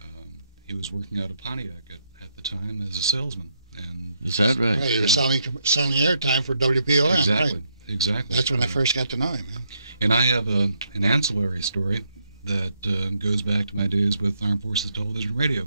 Um, he was working out of Pontiac at, at the time as a salesman, and Is that right? Right, he was selling selling airtime for WPON. exactly, Right. exactly. That's when I first got to know him. man. And I have a, an ancillary story that uh, goes back to my days with Armed Forces Television Radio.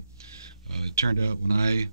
Uh, it turned out when I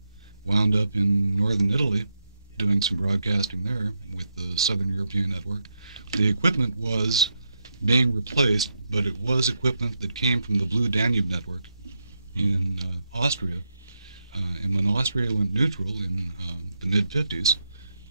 wound up in northern Italy doing some broadcasting there with the Southern European Network, the equipment was being replaced, but it was equipment that came from the Blue Danube Network in uh, Austria. Uh, and when Austria went neutral in um, the mid 50s,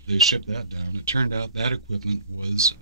they shipped that down. It turned out that equipment was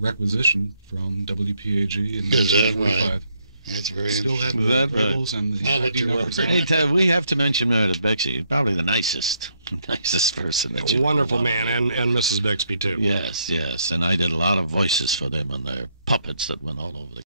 requisitioned from WPAG in Is that 1945. That's very Still had Is the that right? labels and the I'll let ID you numbers. on it. Ted, we have to mention Meredith Bixby. Probably the nicest, nicest person that you A wonderful man, and, and Mrs. Bixby too. Yes, yes, and I did a lot of voices for them on their puppets that went all over the.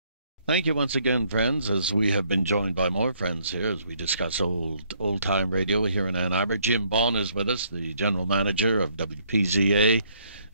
Thank you once again, friends, as we have been joined by more friends here as we discuss old old time radio here in Ann Arbor. Jim Bond is with us, the general manager of WPZA,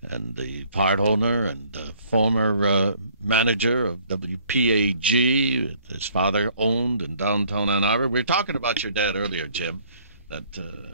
and the part owner and former uh, manager of WPAG. His father owned in downtown Ann Arbor. We were talking about your dad earlier, Jim. That uh,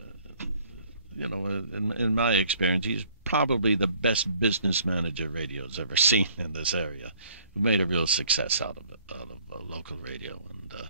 you know, in, in my experience, he's probably the best business manager radio's ever seen in this area. Who made a real success out of it, out of uh, local radio, and uh,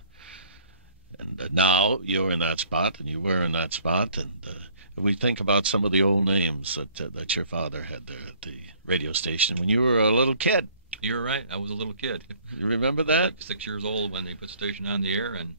and uh, now you're in that spot, and you were in that spot, and uh, we think about some of the old names that uh, that your father had there at the radio station when you were a little kid. You're right. I was a little kid, You remember that? like six years old when they put the station on the air, and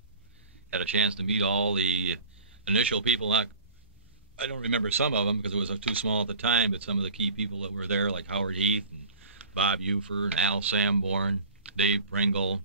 had a chance to meet all the initial people. Not, I don't remember some of them because it was uh, too small at the time, but some of the key people that were there, like Howard Heath and Bob Ufer and Al Sanborn, Dave Pringle,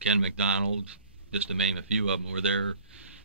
Ken McDonald, just to name a few of them, were there.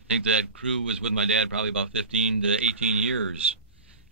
I think that crew was with my dad probably about 15 to 18 years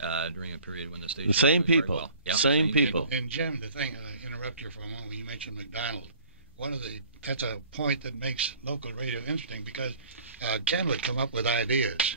uh, during a period when the station. The same people, well. Yeah, same people. And Jim, the thing, I interrupt you for a moment when you mentioned McDonald. One of the, that's a point that makes local radio interesting because uh, Ken would come up with ideas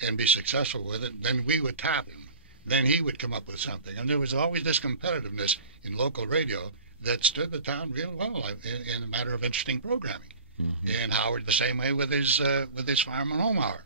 and be successful with it. Then we would top him. then he would come up with something. And there was always this competitiveness in local radio that stood the town real well in, in a matter of interesting programming. Mm-hmm. And Howard the same way with his uh, with his farm and home hour.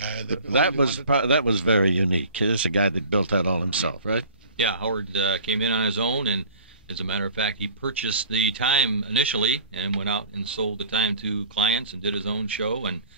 Uh, the, that was wanted... that was very unique. This is a guy that built that all himself, right? Yeah, Howard uh, came in on his own, and as a matter of fact, he purchased the time initially and went out and sold the time to clients and did his own show. And uh, I,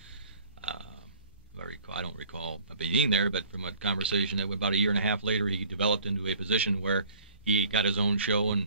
recall, I don't recall being there, but from a conversation that about a year and a half later, he developed into a position where he got his own show and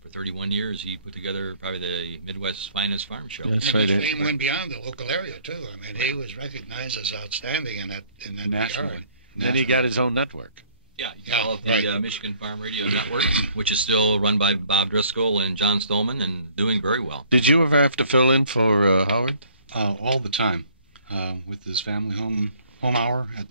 for 31 years he put together probably the Midwest's finest farm show. That's and right. His name went beyond the local area too. I mean, he was recognized as outstanding in that in that national. Then he got his own network. Yeah, he developed yeah, right. the uh, Michigan Farm Radio Network, which is still run by Bob Driscoll and John Stolman, and doing very well. Did you ever have to fill in for uh, Howard? Uh, all the time, uh, with his family home home hour at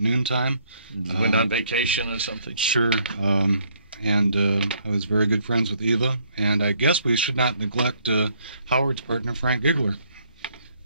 noontime. Went on vacation or something? Sure. Um, and uh, I was very good friends with Eva. And I guess we should not neglect uh, Howard's partner, Frank Giggler,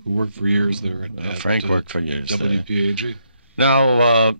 who worked for years there at, at Frank worked for years. WPAG. Now,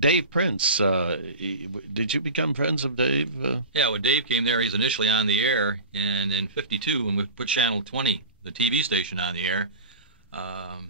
Dave Pringle, uh, he, did you become friends of Dave? Uh? Yeah, when Dave came there, he's initially on the air, and in '52, when we put Channel 20, the TV station, on the air, um,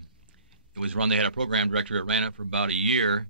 it was run. They had a program director that ran it for about a year,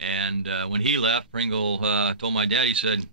and uh, when he left, Pringle uh, told my dad, he said,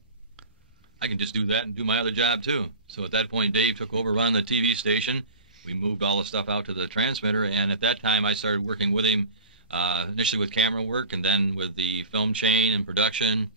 "I can just do that and do my other job too." So at that point, Dave took over running the TV station. We moved all the stuff out to the transmitter, and at that time, I started working with him uh, initially with camera work and then with the film chain and production.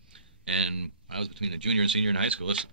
And I was between the junior and senior in high school. This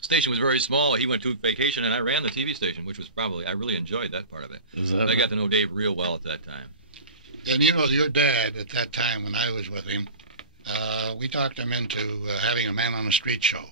station was very small. He went to vacation and I ran the TV station, which was probably, I really enjoyed that part of it. I got to know Dave real well at that time. And you know, your dad at that time when I was with him, uh, we talked him into uh, having a man on the street show,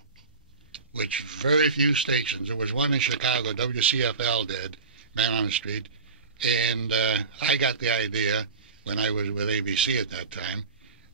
which very few stations. There was one in Chicago, WCFL did, Man on the Street, and uh, I got the idea when I was with ABC at that time.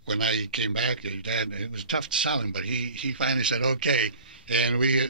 When I came back, his dad, it was tough to sell him, but he, he finally said, okay. And we,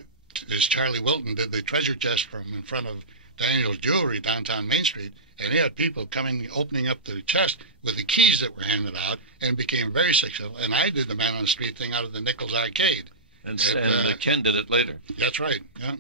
this Charlie Wilton did the treasure chest from in front of Daniel's Jewelry downtown Main Street, and he had people coming, opening up the chest with the keys that were handed out, and became very successful. And I did the man on the street thing out of the Nickels Arcade. And, and uh, Ken did it later. That's right. Yeah.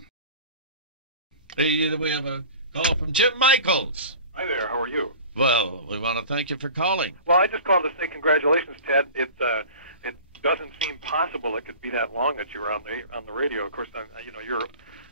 Hey, we have a call from Jim Michaels. Hi there. How are you? Well, we want to thank you for calling. Well, I just called to say congratulations, Ted. It uh, it doesn't seem possible it could be that long that you were on the on the radio. Of course, I'm, you know you're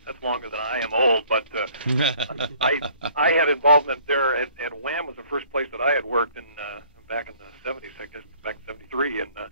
that's longer than I am old, but uh, I I had involvement there, and, and Wham was the first place that I had worked in uh, back in the '70s, I guess back in '73, and uh,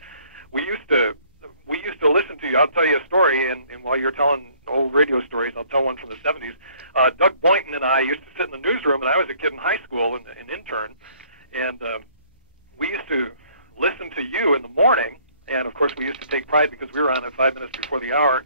we used to we used to listen to you. I'll tell you a story, and, and while you're telling old radio stories, I'll tell one from the 70s. Uh, Doug Boynton and I used to sit in the newsroom, and I was a kid in high school, and an intern, and uh, we used to listen to you in the morning, and of course we used to take pride because we were on at five minutes before the hour,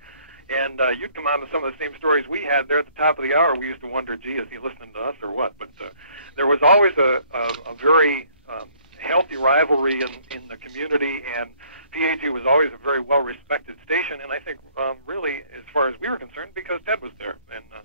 and uh, you'd come on with some of the same stories we had there at the top of the hour. We used to wonder, gee, is he listening to us or what? But uh, there was always a, a, a very um, healthy rivalry in, in the community, and PAG was always a very well respected station, and I think um, really, as far as we were concerned, because Ted was there, and uh,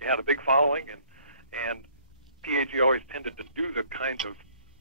you had a big following, and and PAG always tended to do the kinds of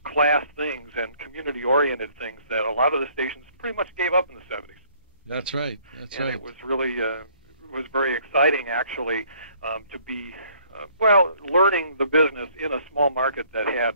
class things and community oriented things that a lot of the stations pretty much gave up in the 70s. That's right. That's and right. it was really uh, was very exciting actually um, to be uh, well learning the business in a small market that had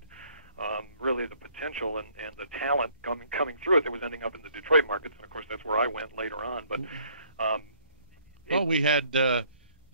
um, really the potential and, and the talent coming coming through it that was ending up in the Detroit markets, and of course that's where I went later on. But um, well, we had uh,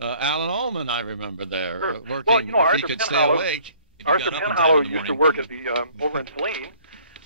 uh, Alan Allman, I remember there sure. working. Well, you know, Arthur he could stay awake. Arthur Penhallow used to work at the um, over in Saline.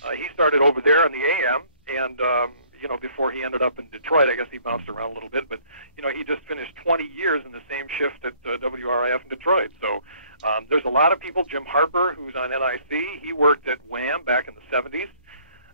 Uh, he started over there in the AM, and um, you know, before he ended up in Detroit, I guess he bounced around a little bit, but you know, he just finished 20 years in the same shift at uh, WRIF in Detroit. So um, there's a lot of people. Jim Harper, who's on NIC, he worked at Wham back in the 70s.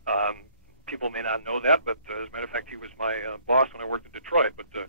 Um, people may not know that, but uh, as a matter of fact, he was my uh, boss when I worked in Detroit. But uh,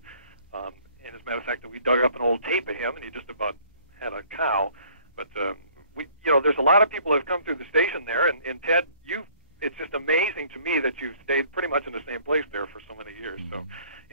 um, and as a matter of fact, we dug up an old tape of him, and he just about had a cow. But um, we, you know, there's a lot of people that have come through the station there, and, and Ted, you it's just amazing to me that you've stayed pretty much in the same place there for so many years. So,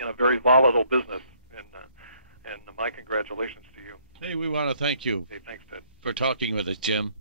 in a very volatile business, and uh, and my congratulations to you. Hey, we want to thank you. Hey, thanks, Ted. For talking with us, Jim.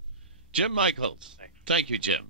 Jim Michaels. Thanks. Thank you, Jim.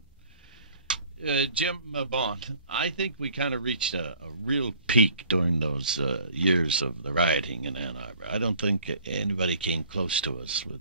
uh, Jim Bond, I think we kind of reached a, a, real peak during those uh, years of the rioting in Ann Arbor. I don't think anybody came close to us with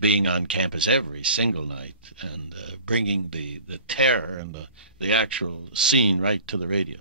being on campus every single night and uh, bringing the, the terror and the, the actual scene right to the radio.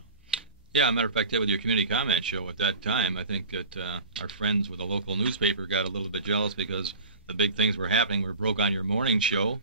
Yeah, matter of fact, with your community comment show at that time, I think that uh, our friends with the local newspaper got a little bit jealous because the big things were happening were broke on your morning show.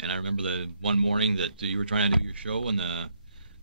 And I remember the one morning that you were trying to do your show and the,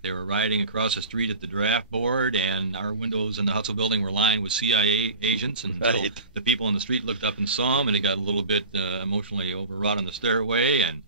they were riding across the street at the draft board and our windows in the Hutzel building were lined with CIA agents and right. so the people in the street looked up and saw them and it got a little bit uh, emotionally overwrought on the stairway and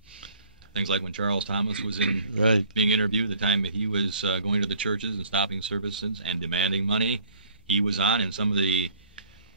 Things like when Charles Thomas was in right. being interviewed, the time that he was uh, going to the churches and stopping services and demanding money, he was on, and some of the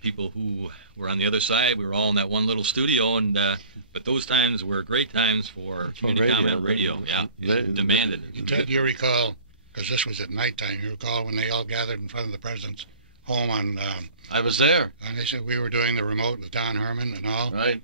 people who were on the other side, we were all in that one little studio, and uh, but those times were great times for community radio, comment radio. Yeah, they, demanded it. Ted, you recall, because this was at nighttime, you recall when they all gathered in front of the president's home on. Um, I was there. And they said we were doing the remote with Don Herman and all. Right.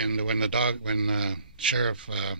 And when the dog, when uh, Sheriff uh,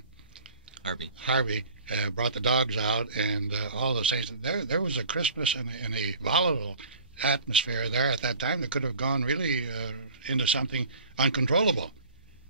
Harvey. Harvey uh, brought the dogs out and uh, all those things. There, there was a Christmas and a, and a volatile atmosphere there at that time that could have gone really uh, into something uncontrollable.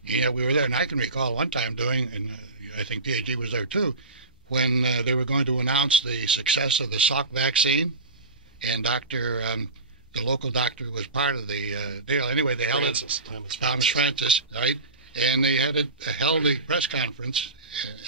Yeah, we were there, and I can recall one time doing, and uh, I think PhD was there too, when uh, they were going to announce the success of the Salk vaccine, and Doctor, um, the local doctor was part of the uh, deal. Anyway, they held Francis, it. Thomas, Thomas Francis, right? And they had it, held a press conference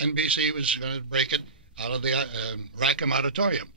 NBC was going to break it out of the uh, Rackham Auditorium.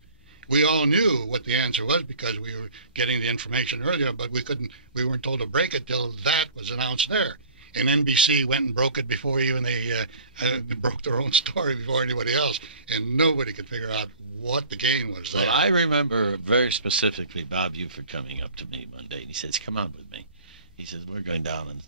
We all knew what the answer was because we were getting the information earlier, but we couldn't. We weren't told to break it till that was announced there. And NBC went and broke it before even they, uh, uh, broke their own story before anybody else, and nobody could figure out what the game was. There. Well, I remember very specifically Bob Ufer coming up to me one day, and he says, "Come on with me." He says, "We're going down and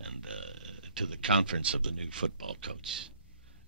and uh, to the conference of the new football coach."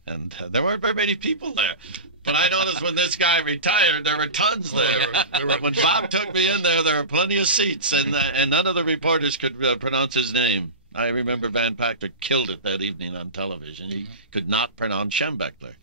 And uh, there weren't very many people there. But I noticed when this guy retired, there were tons there. there, were, there were, when Bob took me in there, there were plenty of seats, and uh, and none of the reporters could uh, pronounce his name. I remember Van Patrick killed it that evening on television. He could not pronounce Schembechler,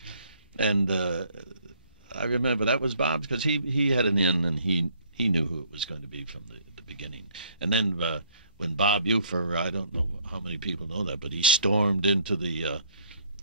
and uh, I remember that was Bob's because he he had an in and he he knew who it was going to be from the, the beginning. And then uh, when Bob Ufer, I don't know how many people know that, but he stormed into the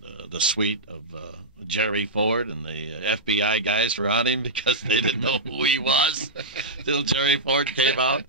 uh, uh, the suite of uh, Jerry Ford and the FBI guys were on him because they didn't know who he was till Jerry Ford came out.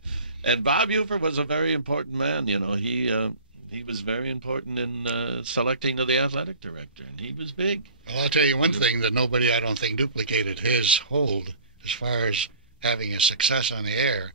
And Bob Ufer was a very important man. You know, he uh, he was very important in uh, selecting the athletic director, and he was big. Well, I'll tell you one thing that nobody, I don't think, duplicated his hold as far as having a success on the air.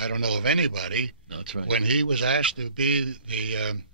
I don't know of anybody. That's right. When he was asked to be the um,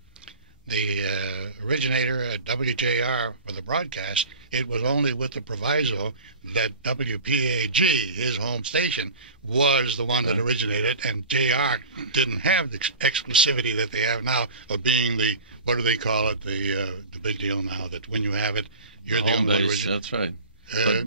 the uh, originator at WJR for the broadcast, it was only with the proviso that WPAG, his home station, was the one that originated, and JR didn't have the ex- exclusivity that they have now of being the what do they call it the uh, the big deal now that when you have it, you're the, the only base, That's right. Uh,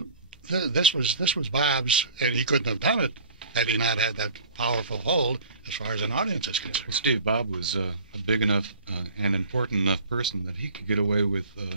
th- this was this was Bob's, and he couldn't have done it had he not had that powerful hold as far as an audience is concerned. Steve Bob was uh, a big enough uh, and important enough person that he could get away with uh,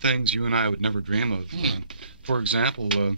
things you and I would never dream of. Hmm. for example, uh,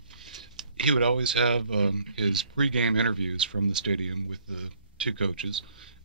he would always have um, his pregame interviews from the stadium with the two coaches.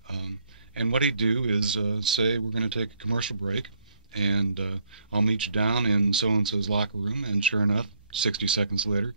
Um, and what he'd do is uh, say, We're going to take a commercial break, and uh, I'll meet you down in so and so's locker room. And sure enough, 60 seconds later,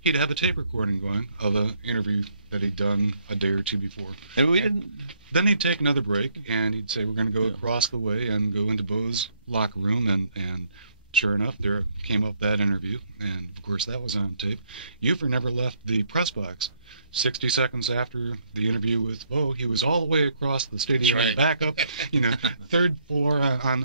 he'd have a tape recording going of an interview that he'd done a day or two before. And we didn't. Then he'd take another break and he'd say, "We're going to go yeah. across the way and go into Bo's locker room and and sure enough, there came up that interview, and of course that was on tape. Ufer never left the press box. 60 seconds after the interview with Bo, he was all the way across the stadium right. back up, you know, third floor on,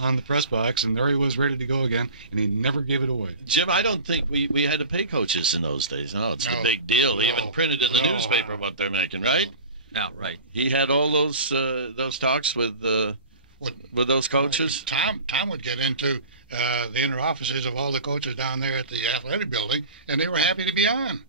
on the press box, and there he was ready to go again, and he never gave it away. Jim, I don't think we, we had to pay coaches in those days. No, it's no. the big deal. No. They even printed in the No. newspaper what they're making, right? Yeah, right. He had all those uh, those talks with uh, What- with those coaches. Tom Tom would get into uh, the inner offices of all the coaches down there at the athletic building, and they were happy to be on.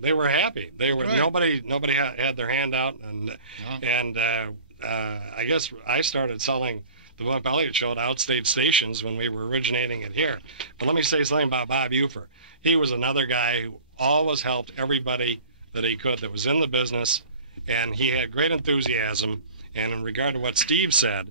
They were happy. They were Right. nobody nobody had, had their hand out, and No. and uh, uh, I guess I started selling the Bump Elliott Show at outstate stations when we were originating it here. But let me say something about Bob Ufer. He was another guy who always helped everybody that he could that was in the business, and he had great enthusiasm. And in regard to what Steve said,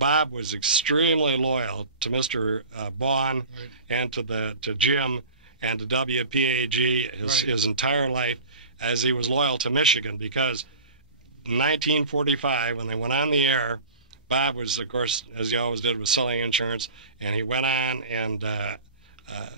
Bob was extremely loyal to Mr. Uh, Bond Right. and to the to Jim and to WPAG his, Right. his entire life, as he was loyal to Michigan because in 1945 when they went on the air, Bob was of course as he always did was selling insurance, and he went on and uh, uh,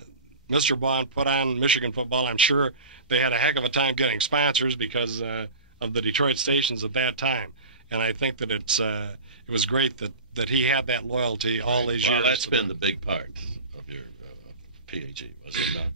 Mr. Bond put on Michigan football. I'm sure they had a heck of a time getting sponsors because uh, of the Detroit stations at that time, and I think that it's uh, it was great that that he had that loyalty all these Well, years. that's to been the big part of your uh, PAG, was it not?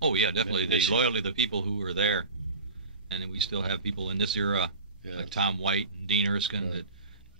Oh yeah, definitely. The loyalty of the people who were there, and we still have people in this era Yeah. like Tom White and Dean Erskine Right. that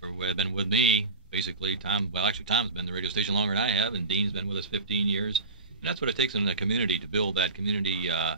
are- have been with me. Basically, Tom. Well, actually, Tom's been the radio station longer than I have, and Dean's been with us 15 years. And that's what it takes in a community to build that community. Uh,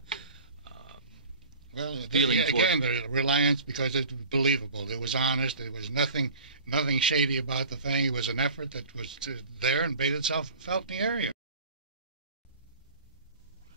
Well, the, feeling for- again, the reliance because it was believable. It was honest. There was nothing, nothing shady about the thing. It was an effort that was to, there and made itself felt in the area.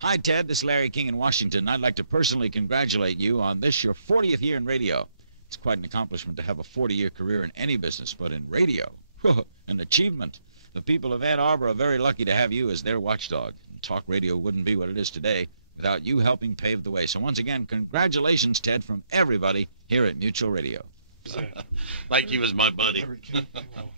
Hi, Ted. This is Larry King in Washington. I'd like to personally congratulate you on this, your 40th year in radio. It's quite an accomplishment to have a 40 year career in any business, but in radio, an achievement. The people of Ann Arbor are very lucky to have you as their watchdog. Talk radio wouldn't be what it is today without you helping pave the way. So, once again, congratulations, Ted, from everybody here at Mutual Radio. like he was my buddy.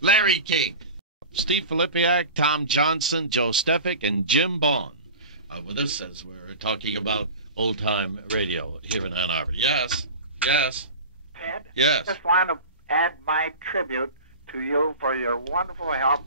Larry King, Steve Filipiak, Tom Johnson, Joe Stefik, and Jim Bond are with us as we're talking about old time radio here in Ann Arbor. Yes, yes, Ted, yes. just want to add my tribute to you for your wonderful help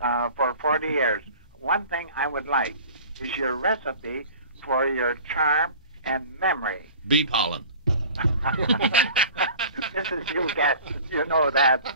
uh, for 40 years. One thing I would like is your recipe for your charm and memory. Bee pollen. this is you guest. You know that.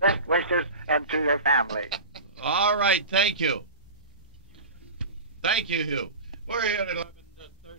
Best wishes and to your family. All right, thank you. Thank you, Hugh. We're here at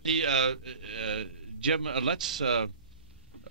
11:30. Uh, uh, Jim, uh, let's. Uh,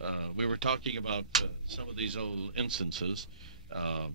uh, we were talking about uh, some of these old instances uh,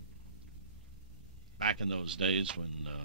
back in those days when uh,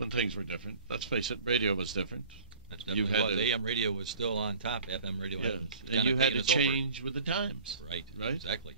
when things were different. Let's face it, radio was different. that's You had was. to- AM radio was still on top. FM radio and you had to us over. change with the times. Right. Right. Exactly.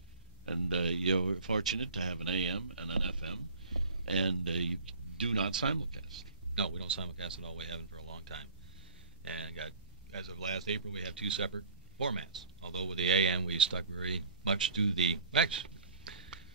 and uh, you're fortunate to have an AM and an FM, and uh, you do not simulcast. No, we don't simulcast at all. We haven't for a long time. And got as of last April, we have two separate formats. Although with the AM, we stuck very much to the next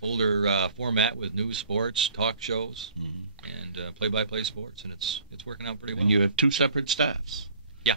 older uh, format with news, sports, talk shows, Mhm. And uh, play-by-play sports, and it's it's working out pretty well. And you have two separate staffs, yeah,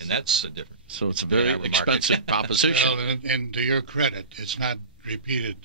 and that's a different. so it's a very I remarked it. expensive proposition. Well, and, and to your credit, it's not repeated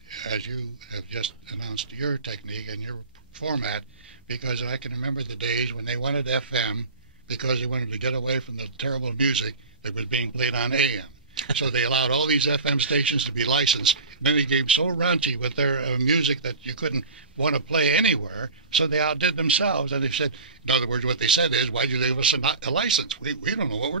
as you have just announced your technique and your format, because I can remember the days when they wanted FM because they wanted to get away from the terrible music that was being played on AM. So they allowed all these FM stations to be licensed. And then they became so raunchy with their uh, music that you couldn't want to play anywhere. So they outdid themselves. And they said, in other words, what they said is, why do they give us a, a license? We, we don't know what we're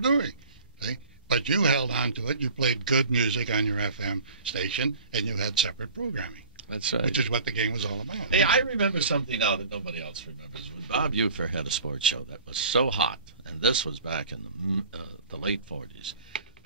doing. See? But you held on to it. You played good music on your FM station, and you had separate programming, That's right. which is what the game was all about. Hey, I remember something now that nobody else remembers. When Bob Ufer had a sports show that was so hot, and this was back in the, mm, uh, the late 40s,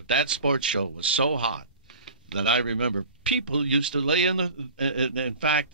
but that sports show was so hot that I remember people used to lay in the. Uh, in fact,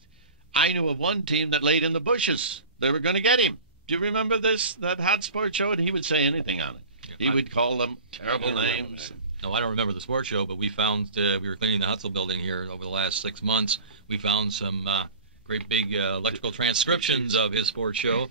I knew of one team that laid in the bushes. They were going to get him. Do you remember this that hot sports show? And he would say anything on it. He I- would call them terrible I don't remember names. No, I don't remember the sports show, but we found uh, we were cleaning the Hutzel building here over the last six months. We found some uh, great big uh, electrical transcriptions of his sports show,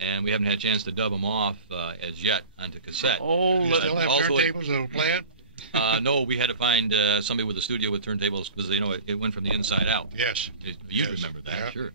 and we haven't had a chance to dub them off uh, as yet onto cassette. Oh, You let- still have Also- turntables that'll play it? Uh, no, we had to find uh, somebody with a studio with turntables because you know it, it went from the inside out. Yes. It- You Yes. remember that, Yeah. sure.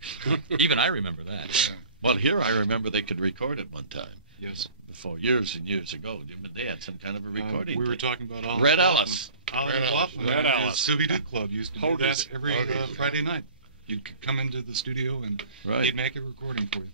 Even I remember that. well, here I remember they could record it one time. Yes. Before years and years ago, they had some kind of a recording. Uh, we were thing. talking about all Red Kaufman. Ellis. Oliver Red Ellis. Kaufman Red and Ellis. Scooby Doo Club used to do Hoagies. that every uh, Friday night. You'd come into the studio and Right. he'd make a recording for you.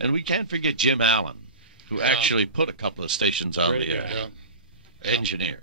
And we can't forget Jim Allen, who Yeah. actually put a couple of stations on Great the air. Yeah. Engineer.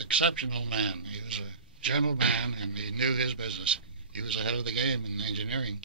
Exceptional man. He was a gentle man, and he knew his business. he was ahead of the game in engineering.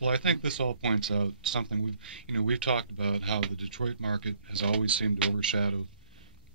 Well, I think this all points out something we've, you know, we've talked about how the Detroit market has always seemed to overshadow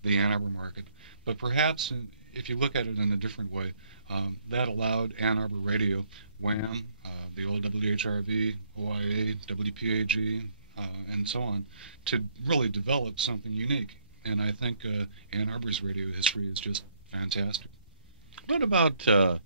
the Ann Arbor market. But perhaps in, if you look at it in a different way, um, that allowed Ann Arbor Radio, WHAM, uh, the old WHRV, OIA, WPAG, uh, and so on, to really develop something unique. And I think uh, Ann Arbor's radio history is just fantastic. What about, uh,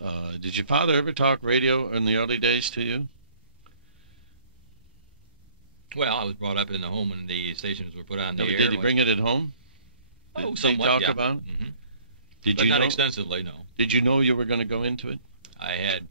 uh, did your father ever talk radio in the early days to you? Well, I was brought up in the home when the stations were put on the No, air. did he when- bring it at home? Oh, Did somewhat, talk yeah. about it? Mhm. Did but you not know? extensively, no. Did you know you were going to go into it? I had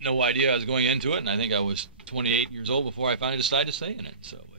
no idea I was going into it, and I think I was 28 years old before I finally decided to stay in it. So it, uh,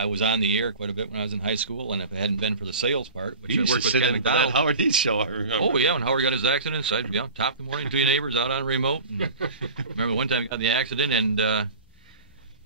I was on the air quite a bit when I was in high school, and if it hadn't been for the sales part, which You I worked with Ken in for that McDonald. Howard Heath show, I remember. Oh yeah, when Howard got his accident, I'd be out top of the morning to your neighbors out on remote. And remember one time he got in the accident, and uh,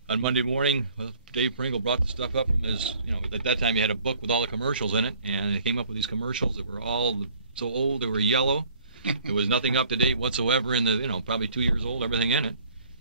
on Monday morning, well, Dave Pringle brought the stuff up from his, you know, at that time he had a book with all the commercials in it, and he came up with these commercials that were all so old they were yellow. there was nothing up to date whatsoever in the, you know, probably two years old, everything in it.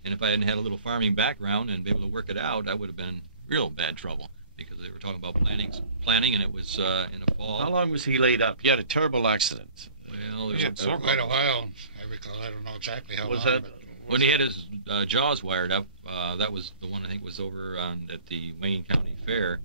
And if I hadn't had a little farming background and be able to work it out, I would have been real bad trouble because they were talking about planning, planning, and it was uh, in the fall. How long was he laid up? He had a terrible accident. Well, He there had was for quite a while. I recall. I don't know exactly how Was long. that- but when he had his uh, jaws wired up, uh, that was the one I think was over on at the Wayne County Fair.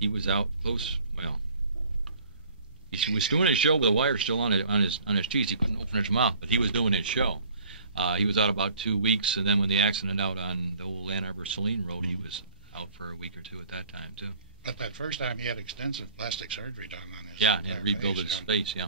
He was out close. Well, he was doing his show with a wire still on his on his on his cheeks. He couldn't open his mouth, but he was doing his show. Uh, he was out about two weeks, and then when the accident out on the old Ann Arbor Saline Road, he was out for a week or two at that time too. But that first time he had extensive plastic surgery done on his. Yeah, and rebuilt his face. Yeah.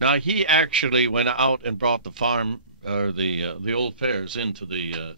Now he actually went out and brought the farm or the uh, the old fairs into the uh,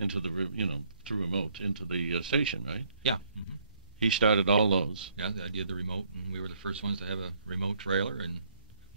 into the you know through remote into the uh, station, right? Yeah. mhm. He started all those. Yeah, the idea of the remote, and we were the first ones to have a remote trailer and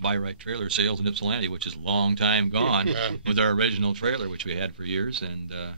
buy right trailer sales in Ypsilanti, which is a long time gone, Yeah. with our original trailer, which we had for years, and uh,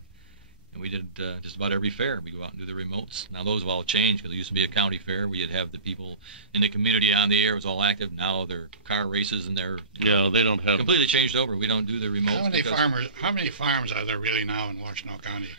and we did uh, just about every fair. We go out and do the remotes. Now those have all changed because it used to be a county fair. We would have the people in the community on the air. It was all active. Now they're car races and they're Yeah, they don't have. completely changed over. We don't do the remotes. How many because- farmers? How many farms are there really now in Washtenaw County?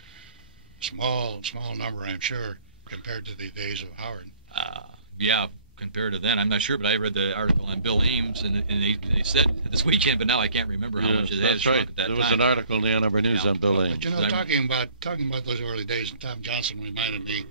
Small, small number, I'm sure, compared to the days of Howard. Uh, yeah, compared to then, I'm not sure, but I read the article on Bill Ames, and, and they, they said this weekend, but now I can't remember how Yes, much it had that's shrunk right. at that there time. was an article in the Ann Arbor News Yeah. on Bill Ames. But you know, talking about talking about those early days, Tom Johnson reminded me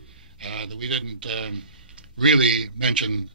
uh, that we didn't um, really mention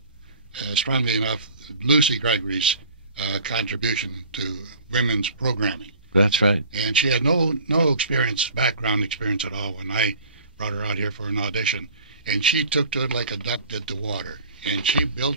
uh, strongly enough Lucy Gregory's uh, contribution to women's programming. That's right. and she had no no experience, background experience at all when I brought her out here for an audition, and she took to it like a duck did to water, and she built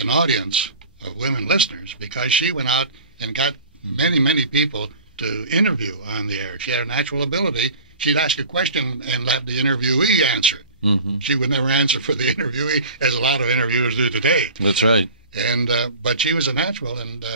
an audience of women listeners because she went out and got many many people to interview on the air. She had a natural ability. She'd ask a question and let the interviewee answer. hmm She would never answer for the interviewee, as a lot of interviewers do today. That's right. And uh, but she was a natural, and uh,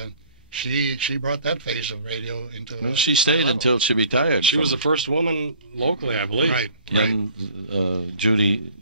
she she brought that phase of radio into. Well, a- she stayed level. until she retired. She from- was the first woman locally, I believe. Right, right. Then uh, Judy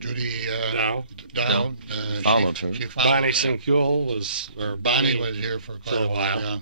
Judy uh, Now, Dow. Uh, Followed she, her. She followed Bonnie her. Sincule was, or Bonnie Bonnie, was here for quite for a a while. while. Yeah.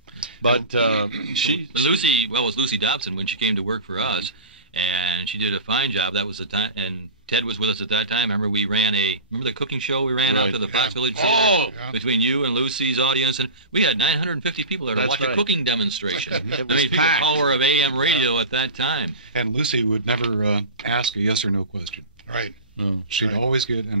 But uh, she Lucy, well, it was Lucy Dobson when she came to work for us, and she did a fine job. That was the time, and Ted was with us at that time. Remember, we ran a remember the cooking show we ran out Right. to the Yeah. Fox Village Theater Oh, Yeah. between you and Lucy's audience, and we had 950 people there to That's watch right. a cooking demonstration. It I was mean, think the packed. power of AM radio at that time. And Lucy would never uh, ask a yes or no question. Right. Oh. She'd Right. always get an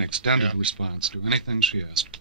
extended Yeah. response to anything she asked.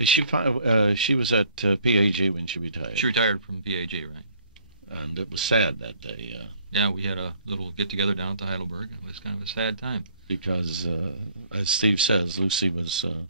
she uh, she was at uh, PAG when she retired, She retired from PAG, right? and it was sad that day uh, Yeah, we had a little get together down at the Heidelberg. It was kind of a sad time. because, uh, as Steve says, Lucy was uh,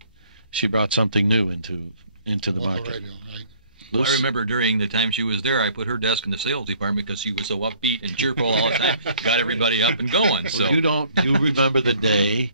she brought something new into into the Local market. radio, right. Well, I remember during the time she was there, I put her desk in the sales department because she was so upbeat and cheerful all the time. Got everybody up and going. So Well, you don't you remember the day?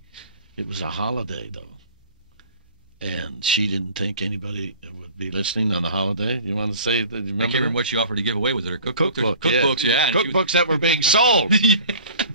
It was a holiday though, and she didn't think anybody would be listening on the holiday. You want to say that? You I remember can't remember what she offered to give away. Was it her cookbook? cookbook? Cookbooks, yeah. she was- cookbooks that were being sold.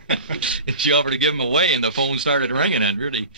she offered to give them away, and the phone started ringing. And really,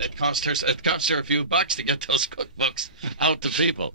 It cost her it cost her a few bucks to get those cookbooks out to people.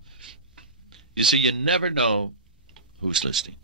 You see, you never know who's listening.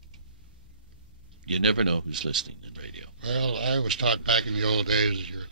You never know who's listening in radio. Well, I was taught back in the old days, you're,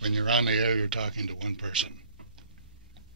when you're on the air, you're talking to one person.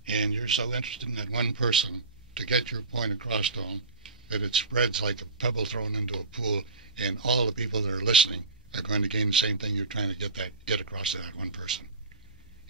And you're so interested in that one person to get your point across to them that it spreads like a pebble thrown into a pool, and all the people that are listening are going to gain the same thing you're trying to get that get across to that one person.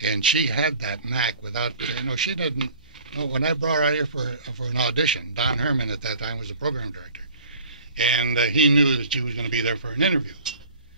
And she had that knack without, you know, she didn't. When I brought her out here for for an audition, Don Herman at that time was the program director, and uh, he knew that she was going to be there for an interview.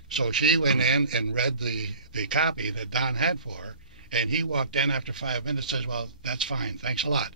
So she went in and read the the copy that Don had for her, and he walked in after five minutes. Says, "Well, that's fine. Thanks a lot."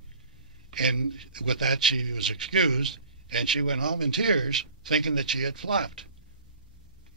And with that, she was excused, and she went home in tears, thinking that she had flopped.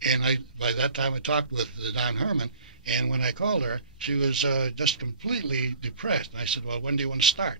And I, by that time, I talked with Don Herman, and when I called her, she was uh, just completely depressed. And I said, "Well, when do you want to start?"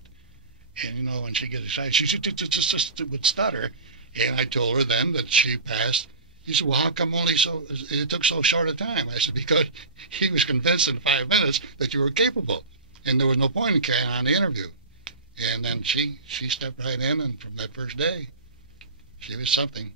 And you know, when she gets excited, she just, would stutter. And I told her then that she passed. He said, "Well, how come only so? It took so short a time." I said, "Because he was convinced in five minutes that you were capable, and there was no point in carrying on the interview." And then she she stepped right in, and from that first day, she was something.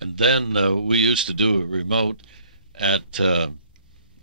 And then uh, we used to do a remote at uh,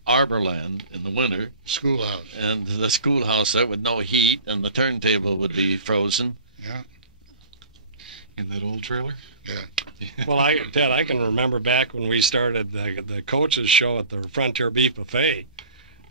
Arborland in the winter. Schoolhouse. And the schoolhouse there with no heat, and the turntable would be frozen. Yeah. In that old trailer? Yeah. well, I Ted, I can remember back when we started the the coaches show at the Frontier Beef Buffet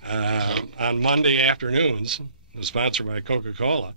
uh, on Monday afternoons, sponsored by Coca-Cola.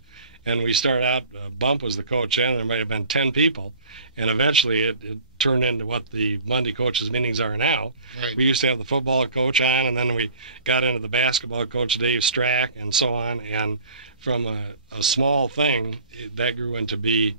And we started out, uh, Bump was the coach, and there might have been 10 people. And eventually it, it turned into what the Monday coaches meetings are now. Right. We used to have the football coach on, and then we got into the basketball coach, Dave Strack, and so on. And from a, a small thing, it, that grew into be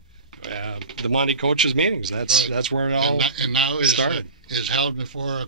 uh, the Monday coaches meetings. That's Right. that's where it all and, and now is started. is held before a,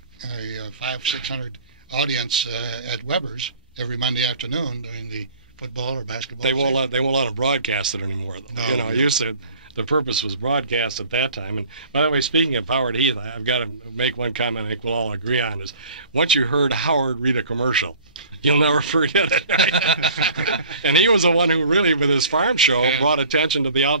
a, uh five six hundred audience uh, at Weber's every Monday afternoon during the football or basketball. They won't season. let they won't let them broadcast it anymore. Though. No, you know, no. used to the purpose was broadcast at that time. And by the way, speaking of Howard Heath, I- I've got to make one comment I think we'll all agree on is once you heard Howard read a commercial, you'll never forget it. and he was the one who really, with his farm show, brought attention to the out,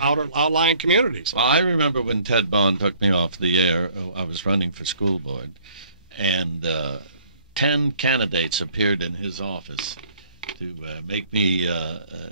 outer outlying communities. Well, I remember when Ted Bond took me off the air, uh, I was running for school board, and uh, 10 candidates appeared in his office to uh, make me uh, uh,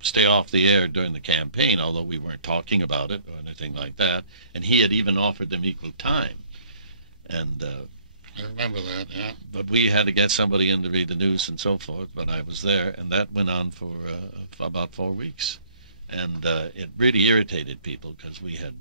stay off the air during the campaign, although we weren't talking about it or anything like that. And he had even offered them equal time. And uh, I remember that. Yeah. but we had to get somebody in to read the news and so forth. But I was there, and that went on for, uh, about four weeks, and uh, it really irritated people because we had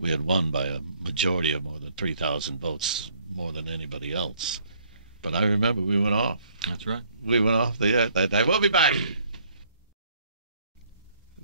we had won by a majority of more than three thousand votes, more than anybody else. But I remember we went off. That's right. We went off the air that day. We'll be back.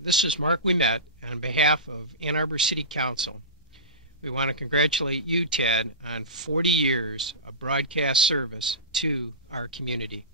This is Mark Ouimet on behalf of Ann Arbor City Council. We want to congratulate you, Ted, on 40 years of broadcast service to our community.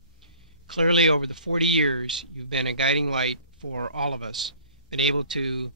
Clearly, over the 40 years, you've been a guiding light for all of us, been able to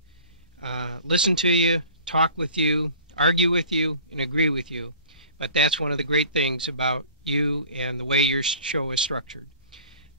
uh, listen to you, talk with you, argue with you, and agree with you. But that's one of the great things about you and the way your show is structured.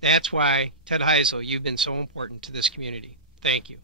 That's why, Ted Heusel, you've been so important to this community. Thank you.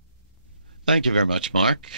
Thank you very much, Mark,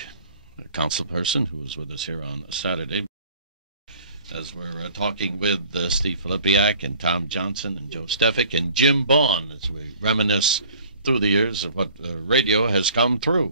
a council person who was with us here on Saturday. As we're uh, talking with uh, Steve Filipiak and Tom Johnson and Joe Stefik and Jim Bond as we reminisce through the years of what uh, radio has come through.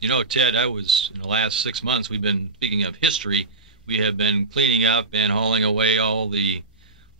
You know, Ted, I was in the last six months. We've been speaking of history. We have been cleaning up and hauling away all the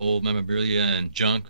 old memorabilia and junk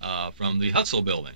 uh, from the Hutzel building.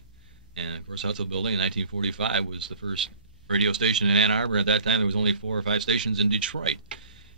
And of course, Hutzel building in 1945 was the first radio station in Ann Arbor. At that time, there was only four or five stations in Detroit.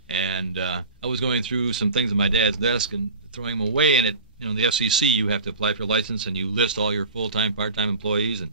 And uh, I was going through some things at my dad's desk and throwing them away. And it, you know, the FCC, you have to apply for a license and you list all your full-time, part-time employees. And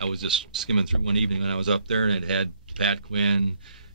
I was just skimming through one evening when I was up there, and it had Pat Quinn,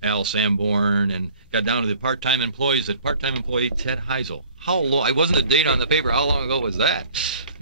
Al Sanborn, and got down to the part-time employees. That part-time employee Ted Heusel. How long? I wasn't a date on the paper. How long ago was that?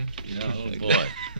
Oh, boy.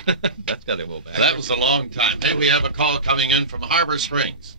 That's got to go back. That was a long time. Hey, we have a call coming in from Harbor Springs.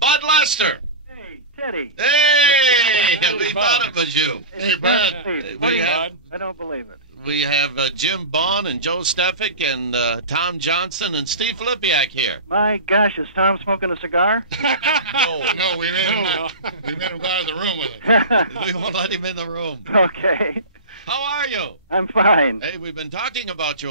Bud Lester! Hey, Teddy. Hey! We thought it was you. Hey, Bud. Hey, We funny, have- I don't believe it. We have uh, Jim Bond and Joe Stefik and uh, Tom Johnson and Steve Filipiak here. My gosh, is Tom smoking a cigar? no, no, we made him. Uh, we made him go out of the room with it. we won't let him in the room. Okay. How are you? I'm fine. Hey, we've been talking about you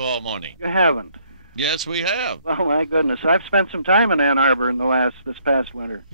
all morning. You haven't. Yes, we have. Oh my goodness, I've spent some time in Ann Arbor in the last this past winter.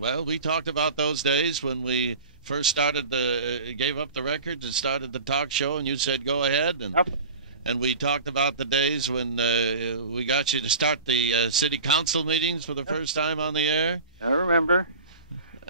Well, we talked about those days when we first started the uh, gave up the records and started the talk show, and you said go ahead, and yep. and we talked about the days when uh, we got you to start the uh, city council meetings for the yep. first time on the air. I remember.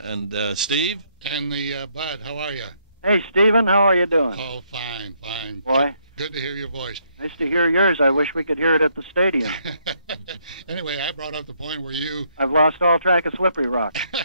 And uh, Steve and the uh, Bud, how are you? Hey, Stephen, how are you doing? Oh, fine, fine. Boy. Good to hear your voice. Nice to hear yours. I wish we could hear it at the stadium. anyway, I brought up the point where you. I've lost all track of Slippery Rock.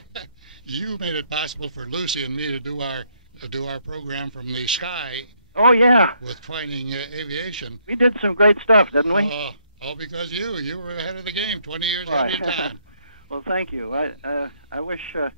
you made it possible for Lucy and me to do our to do our program from the sky. Oh yeah. With Twining uh, Aviation. We did some great stuff, didn't we? Oh, all because you. You were ahead of the game, 20 years right. ahead of time. well, thank you. I uh, I wish. Uh,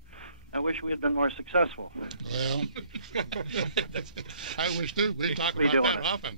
I wish we had been more successful. Well, I wish too. We talk about that it. often.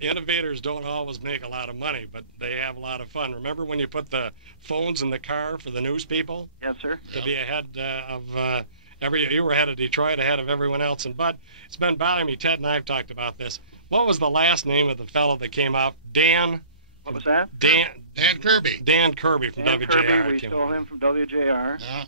Innovators don't always make a lot of money, but they have a lot of fun. Remember when you put the phones in the car for the news people? Yes, sir. To be ahead uh, of uh, every, you were ahead of Detroit, ahead of everyone else. And Bud, it's been bothering me. Ted and I have talked about this. What was the last name of the fellow that came out? Dan. What was that? Dan. Dan Kirby. Dan Kirby from Dan WJR. Kirby, we stole him from WJR. Yeah.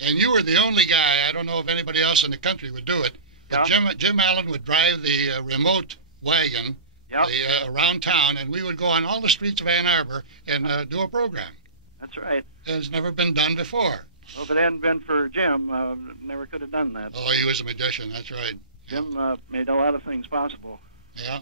And you were the only guy, I don't know if anybody else in the country would do it, but yeah. Jim, Jim Allen would drive the uh, remote wagon yep. the, uh, around town, and we would go on all the streets of Ann Arbor and uh, do a program. That's right. It's never been done before. Well, if it hadn't been for Jim, uh, never could have done that. Oh, he was a magician, that's right. Jim uh, made a lot of things possible. Yeah.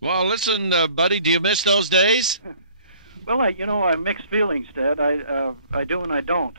Well, listen, uh, buddy, do you miss those days? well, I, you know, I have mixed feelings, Ted. I, uh, I do and I don't.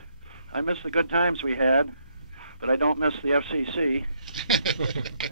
I miss the good times we had, but I don't miss the FCC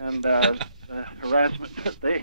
and uh, the harassment that they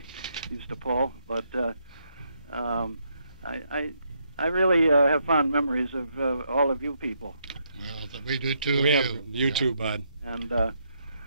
used to pull. But uh, um, I, I, I really uh, have fond memories of uh, all of you people. Well, we do too. We have you, you too, Bud. And uh,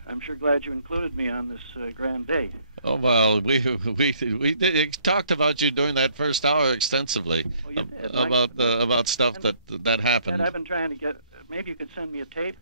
I'm sure glad you included me on this uh, grand day. Oh well, we we we did, talked about you during that first hour extensively well, you did, about uh, about stuff and, that that happened. And I've been trying to get. Maybe you could send me a tape.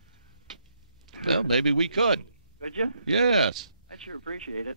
Well, maybe we could. Could you? Yes. I'd sure appreciate it.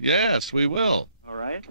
Yes, we will. All right.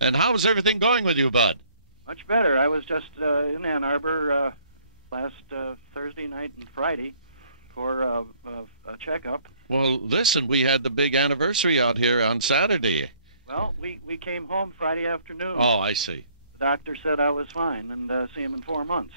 And how's everything going with you, Bud? Much better. I was just uh, in Ann Arbor uh, last uh, Thursday night and Friday for uh, a checkup. Well, listen, we had the big anniversary out here on Saturday. Well, we, we came home Friday afternoon. Oh, I see. The doctor said I was fine and uh, see him in four months.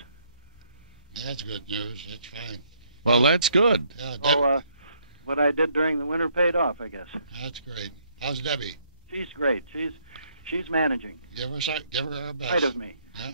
That's good news. That's fine. Well, that's good. Yeah, so, uh, what I did during the winter paid off, I guess. That's great. How's Debbie? She's great. She's she's managing. Give her, give her her best. Right of me.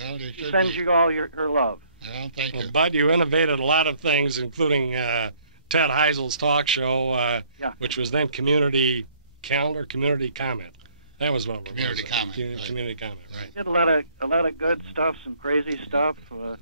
well, she sends be. you all your, her love. Well, thank well, you. Bud, you innovated a lot of things, including uh, Ted Heusel's talk show, uh, yeah. which was then Community Calendar, Community Comment. That was what community was comment. Community, right. community comment, right? Did a lot of a lot of good stuff, some crazy stuff. Uh,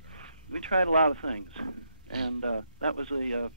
we tried a lot of things, and uh, that was the uh,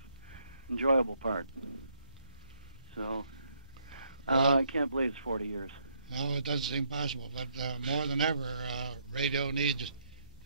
enjoyable part. So uh, I can't believe it's 40 years. No, it doesn't seem possible, but uh, more than ever, uh, radio needs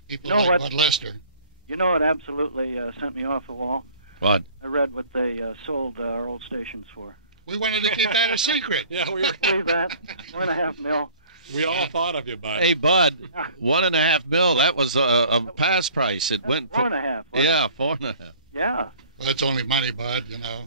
people You know like what? Bud Lester. You know, it absolutely uh, sent me off the wall. What? I read what they uh, sold uh, our old stations for. We wanted to keep that a secret. Yeah, we were. Believe that? One and a half mil. We all thought of you, Bud. Hey, Bud, one and a half mil. That was a, a pass price. It That's went four for, and a half. wasn't yeah, four and a half. Yeah. Well, it's only money, Bud, you know.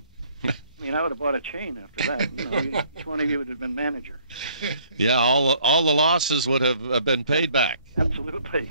I mean, I would have bought a chain after that. You know, each one of you would have been manager. Yeah, all all the losses would have uh, been paid back. Absolutely.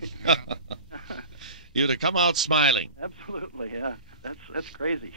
You'd have come out smiling. Absolutely. Yeah. That's that's crazy.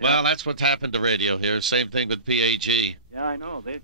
Well, that's what's happened to radio here. Same thing with PAG. yeah, I know. They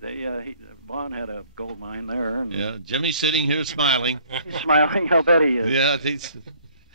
they uh, he, Vaughn had a gold mine there. And Yeah, Jimmy's sitting here smiling. He's smiling. I'll bet he is. Yeah, he's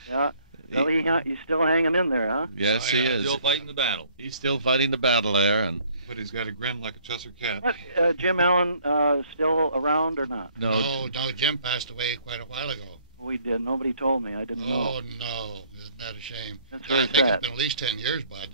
Yeah. Well, he, he's still hanging in there, huh? yes, Oh, he is. Still fighting the battle. He's still fighting the battle there, and But he's got a grin like a Cheshire cat. But, uh, Jim Allen uh, still around or not? no, No, no, Jim passed away quite a while ago. We did. Nobody told me. I didn't know. Oh, no. Isn't that a shame? That's I think sad. it's been at least 10 years, Bud.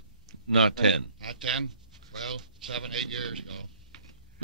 not ten. Not 10? Well, seven, eight years ago.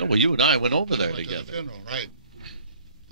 No, well, you and I went over there Went to together. the funeral, right.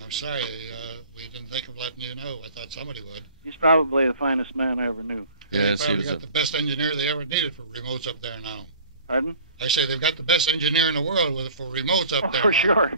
I'm sorry, uh, we didn't think of letting you know. I thought somebody would. He's probably the finest man I ever knew. Yes, he Probably was got a- the best engineer they ever needed for remotes up there now. Pardon? I say they've got the best engineer in the world with for remotes up Oh, there. for now. sure.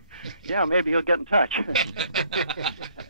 Yeah, maybe he'll get in touch.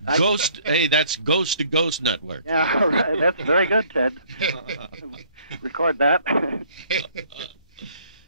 I- Ghost, hey, that's Ghost to Ghost Network. Yeah, all right. That's very good, Ted. Record that.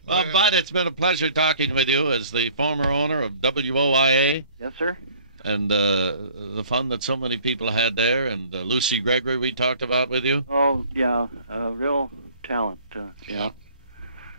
Well, Bud, it's been a pleasure talking with you as the former owner of WOIA yes, sir. and uh, the fun that so many people had there, and uh, Lucy Gregory we talked about with you. Oh, yeah, uh, real talent. Uh, Yeah.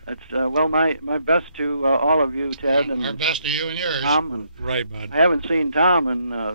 It's uh, well, my my best to uh, all of you, Ted, and Our best to you and yours. Tom. And Right, Bud. I haven't seen Tom, and uh,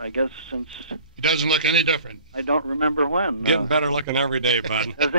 I guess since He doesn't look any different. I don't remember when. Getting Uh, better looking every day, Bud.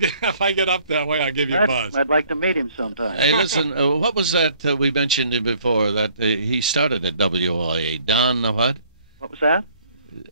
Get, if I get up that way, I'll give you a I'd, buzz. I'd like to meet him sometime. Hey, listen, uh, what was that uh, we mentioned before that uh, he started at WOIA? Don, what? What was that?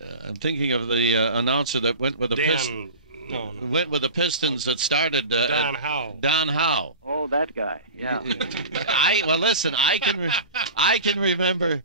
Uh, I'm thinking of the uh, announcer that went with the Dan, Pistons. no, Went with the Pistons that started. Uh, Don at- Howe. Don Howe. Oh, that guy. Yeah. I well, listen. I can re- I can remember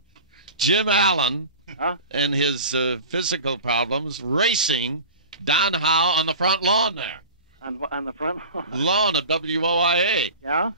Jim Allen Huh? and his uh, physical problems racing Don Howe on the front lawn there, on on the front. lawn of WOIA. yeah.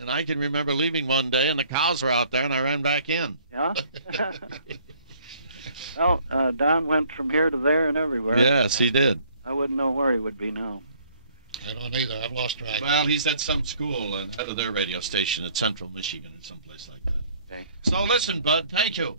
And I can remember leaving one day and the cows were out there and I ran back in. Yeah. well, uh, Don went from here to there and everywhere. Yes, he did. I wouldn't know where he would be now. I don't either. I've lost track. Well, he's at some school and head of their radio station at Central Michigan or someplace like that. Okay. So listen, Bud, thank you.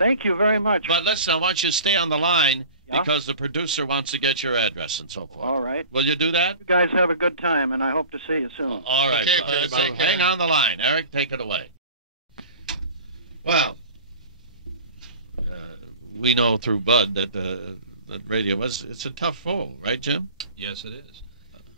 Thank you very much. But listen, I want you to stay on the line Yeah? because the producer wants to get your address and so forth. All right. Will you do that? You guys have a good time, and I hope to see you soon. All right, Okay, Bud. Bud. Say- hang on the line. Eric, take it away. Well, uh, we know through Bud that uh, that radio was it's a tough foe, right, Jim? Yes, it is.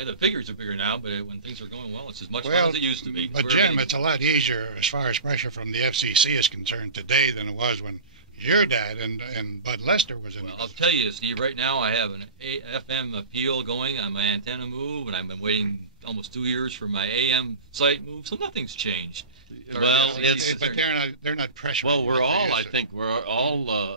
Uh, the figures are bigger now, but uh, when things are going well, it's as much Well, fun as it used to be. But We're Jim, getting- it's a lot easier as far as pressure from the FCC is concerned today than it was when your dad and, and Bud Lester was in. Well, I'll tell you, Steve. Right now, I have an A- FM appeal going on my antenna move, and I've been waiting almost two years for my AM site move, so nothing's changed. Or Well, the it's- but they're not they're not pressure. Well, we're all, I think, we're all uh,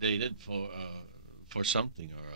dated for uh, for something or other. Yeah,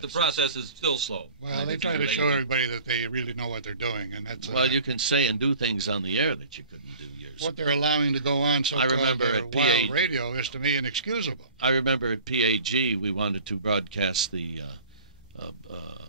the process is still slow. Well, they try to ready show everybody that they really know what they're doing, and that's uh, Well, you can say and do things on the air that you couldn't do years what they're allowing to go on. So I remember uh, at wild radio is to me inexcusable. I remember at PAG we wanted to broadcast the uh, uh, uh,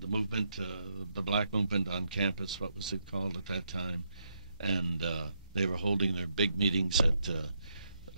the movement, uh, the black movement on campus. What was it called at that time? And uh, they were holding their big meetings at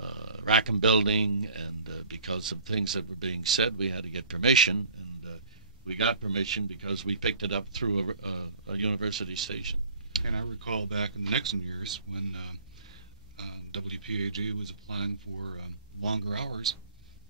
uh, Rackham Building, and uh, because of things that were being said, we had to get permission, and uh, we got permission because we picked it up through a, a, a university station. And I recall back in the Nixon years when uh, uh, WPAG was applying for um, longer hours,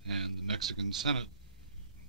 and the Mexican Senate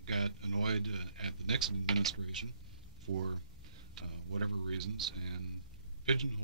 got annoyed uh, at the Nixon administration for whatever reasons and pigeonholed.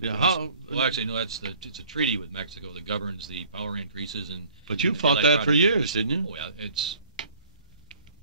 Yeah, how? Well, actually, no. That's the it's a treaty with Mexico that governs the power increases and. But you and fought that for years, didn't you? Oh yeah, it's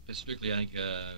it's strictly I think uh,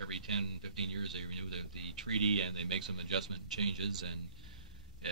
every 10, 15 years they renew the, the treaty and they make some adjustment changes. And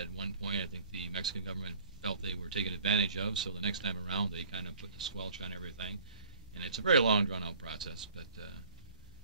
at one point, I think the Mexican government felt they were taken advantage of, so the next time around they kind of put the squelch on everything. And it's a very long, drawn-out process. But uh,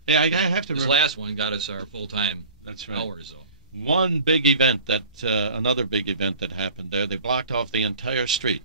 Yeah, I, I have to. this last one got us our full-time That's right. hours, though. One big event that uh, another big event that happened there. They blocked off the entire street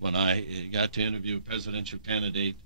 when I uh, got to interview presidential candidate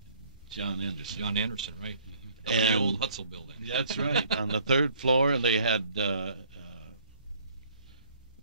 John Anderson. John Anderson, right? And- the old Hutzel building. That's right. on the third floor, they had uh, uh,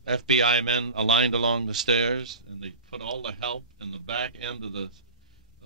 FBI men aligned along the stairs, and they put all the help in the back end of the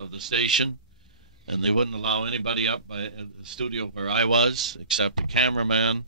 of the station, and they wouldn't allow anybody up by uh, the studio where I was, except the cameraman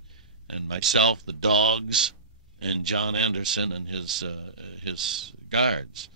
and myself, the dogs, and John Anderson and his uh, his guards.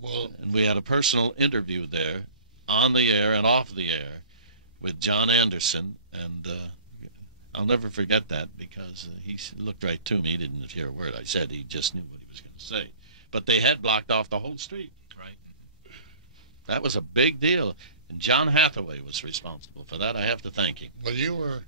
Well, And we had a personal interview there, on the air and off the air, with John Anderson, and uh, I'll never forget that because he looked right to me. He didn't hear a word I said. He just knew what he was going to say. But they had blocked off the whole street. Right. That was a big deal. And John Hathaway was responsible for that. I have to thank him. well, you were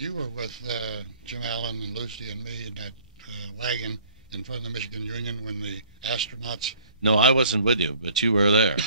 you were with uh, Jim Allen and Lucy and me in that uh, wagon in front of the Michigan Union when the astronauts. No, I wasn't with you, but you were there.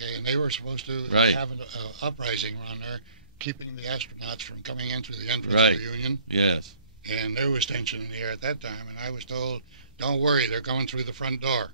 Okay, and they were supposed to Right. have an uh, uprising around there, keeping the astronauts from coming in through the entrance Right. of the Union. Yes. And there was tension in the air at that time, and I was told, "Don't worry, they're going through the front door."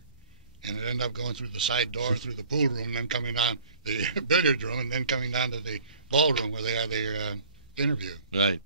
And it ended up going through the side door, through the pool room, then coming down the billiard room, and then coming down to the ballroom where they had their uh, interview. Right,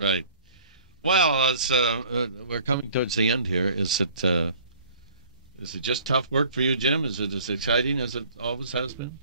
right. Well, as uh, uh, we're coming towards the end here, is it uh, is it just tough work for you, Jim? Is it as exciting as it always has been?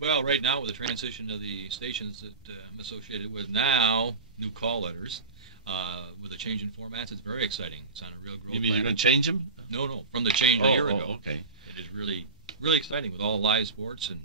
Well, right now with the transition of the stations that uh, I'm associated with now, new call letters, uh, with the change in formats, it's very exciting. It's on a real growth. You mean you're going to change them? No, no, from the change Oh, a year oh, ago. okay. It is really, really exciting with all live sports and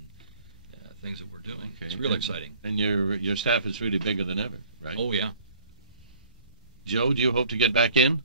uh, things that we're doing. It's real And- exciting. And your your staff is really bigger than ever, right? Oh yeah. Joe, do you hope to get back in?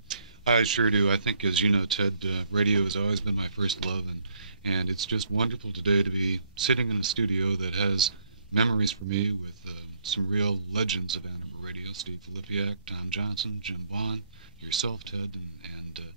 I sure do. I think, as you know, Ted, uh, radio has always been my first love, and and it's just wonderful today to be sitting in a studio that has memories for me with uh, some real legends of Ann Arbor radio: Steve Filipiak, Tom Johnson, Jim Vaughn, yourself, Ted, and and uh,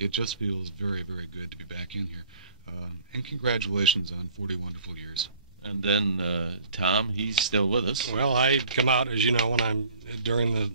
it just feels very, very good to be back in here. Um, and congratulations on 40 wonderful years. And then uh, Tom, he's still with us. Well, I come out, as you know, when I'm during the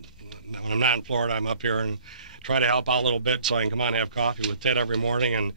when I'm not in Florida, I'm up here and try to help out a little bit so I can come on and have coffee with Ted every morning and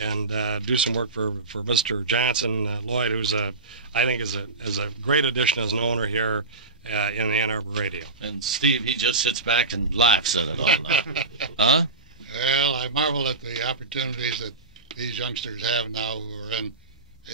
and uh, do some work for for Mr. Johnson uh, Lloyd, who's a I think is a is a great addition as an owner here uh, in Ann Arbor radio. And Steve, he just sits back and laughs at it all now. huh? Well, I marvel at the opportunities that these youngsters have now who are in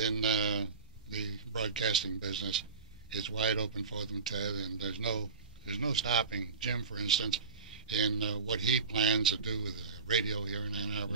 in uh, the broadcasting business. It's wide open for them, Ted, and there's no there's no stopping Jim, for instance, in uh, what he plans to do with uh, radio here in Ann Arbor.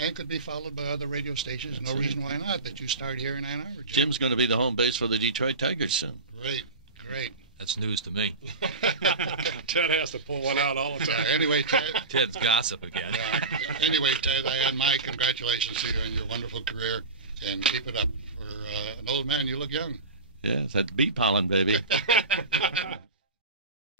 And could be followed by other radio stations. That's no it. reason why not that you start here in Ann Arbor. Jim. Jim's going to be the home base for the Detroit Tigers soon. Great, great. That's news to me. Ted has to pull one out all the time. Uh, anyway, Ted. Ted's gossip again. Uh, anyway, Ted, I add my congratulations to you on your wonderful career, and keep it up. For uh, an old man, you look young. Yes, that's bee pollen, baby.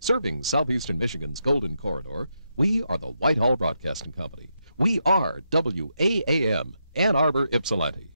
Serving southeastern Michigan's Golden Corridor, we are the Whitehall Broadcasting Company. We are WAAM, Ann Arbor Ypsilanti.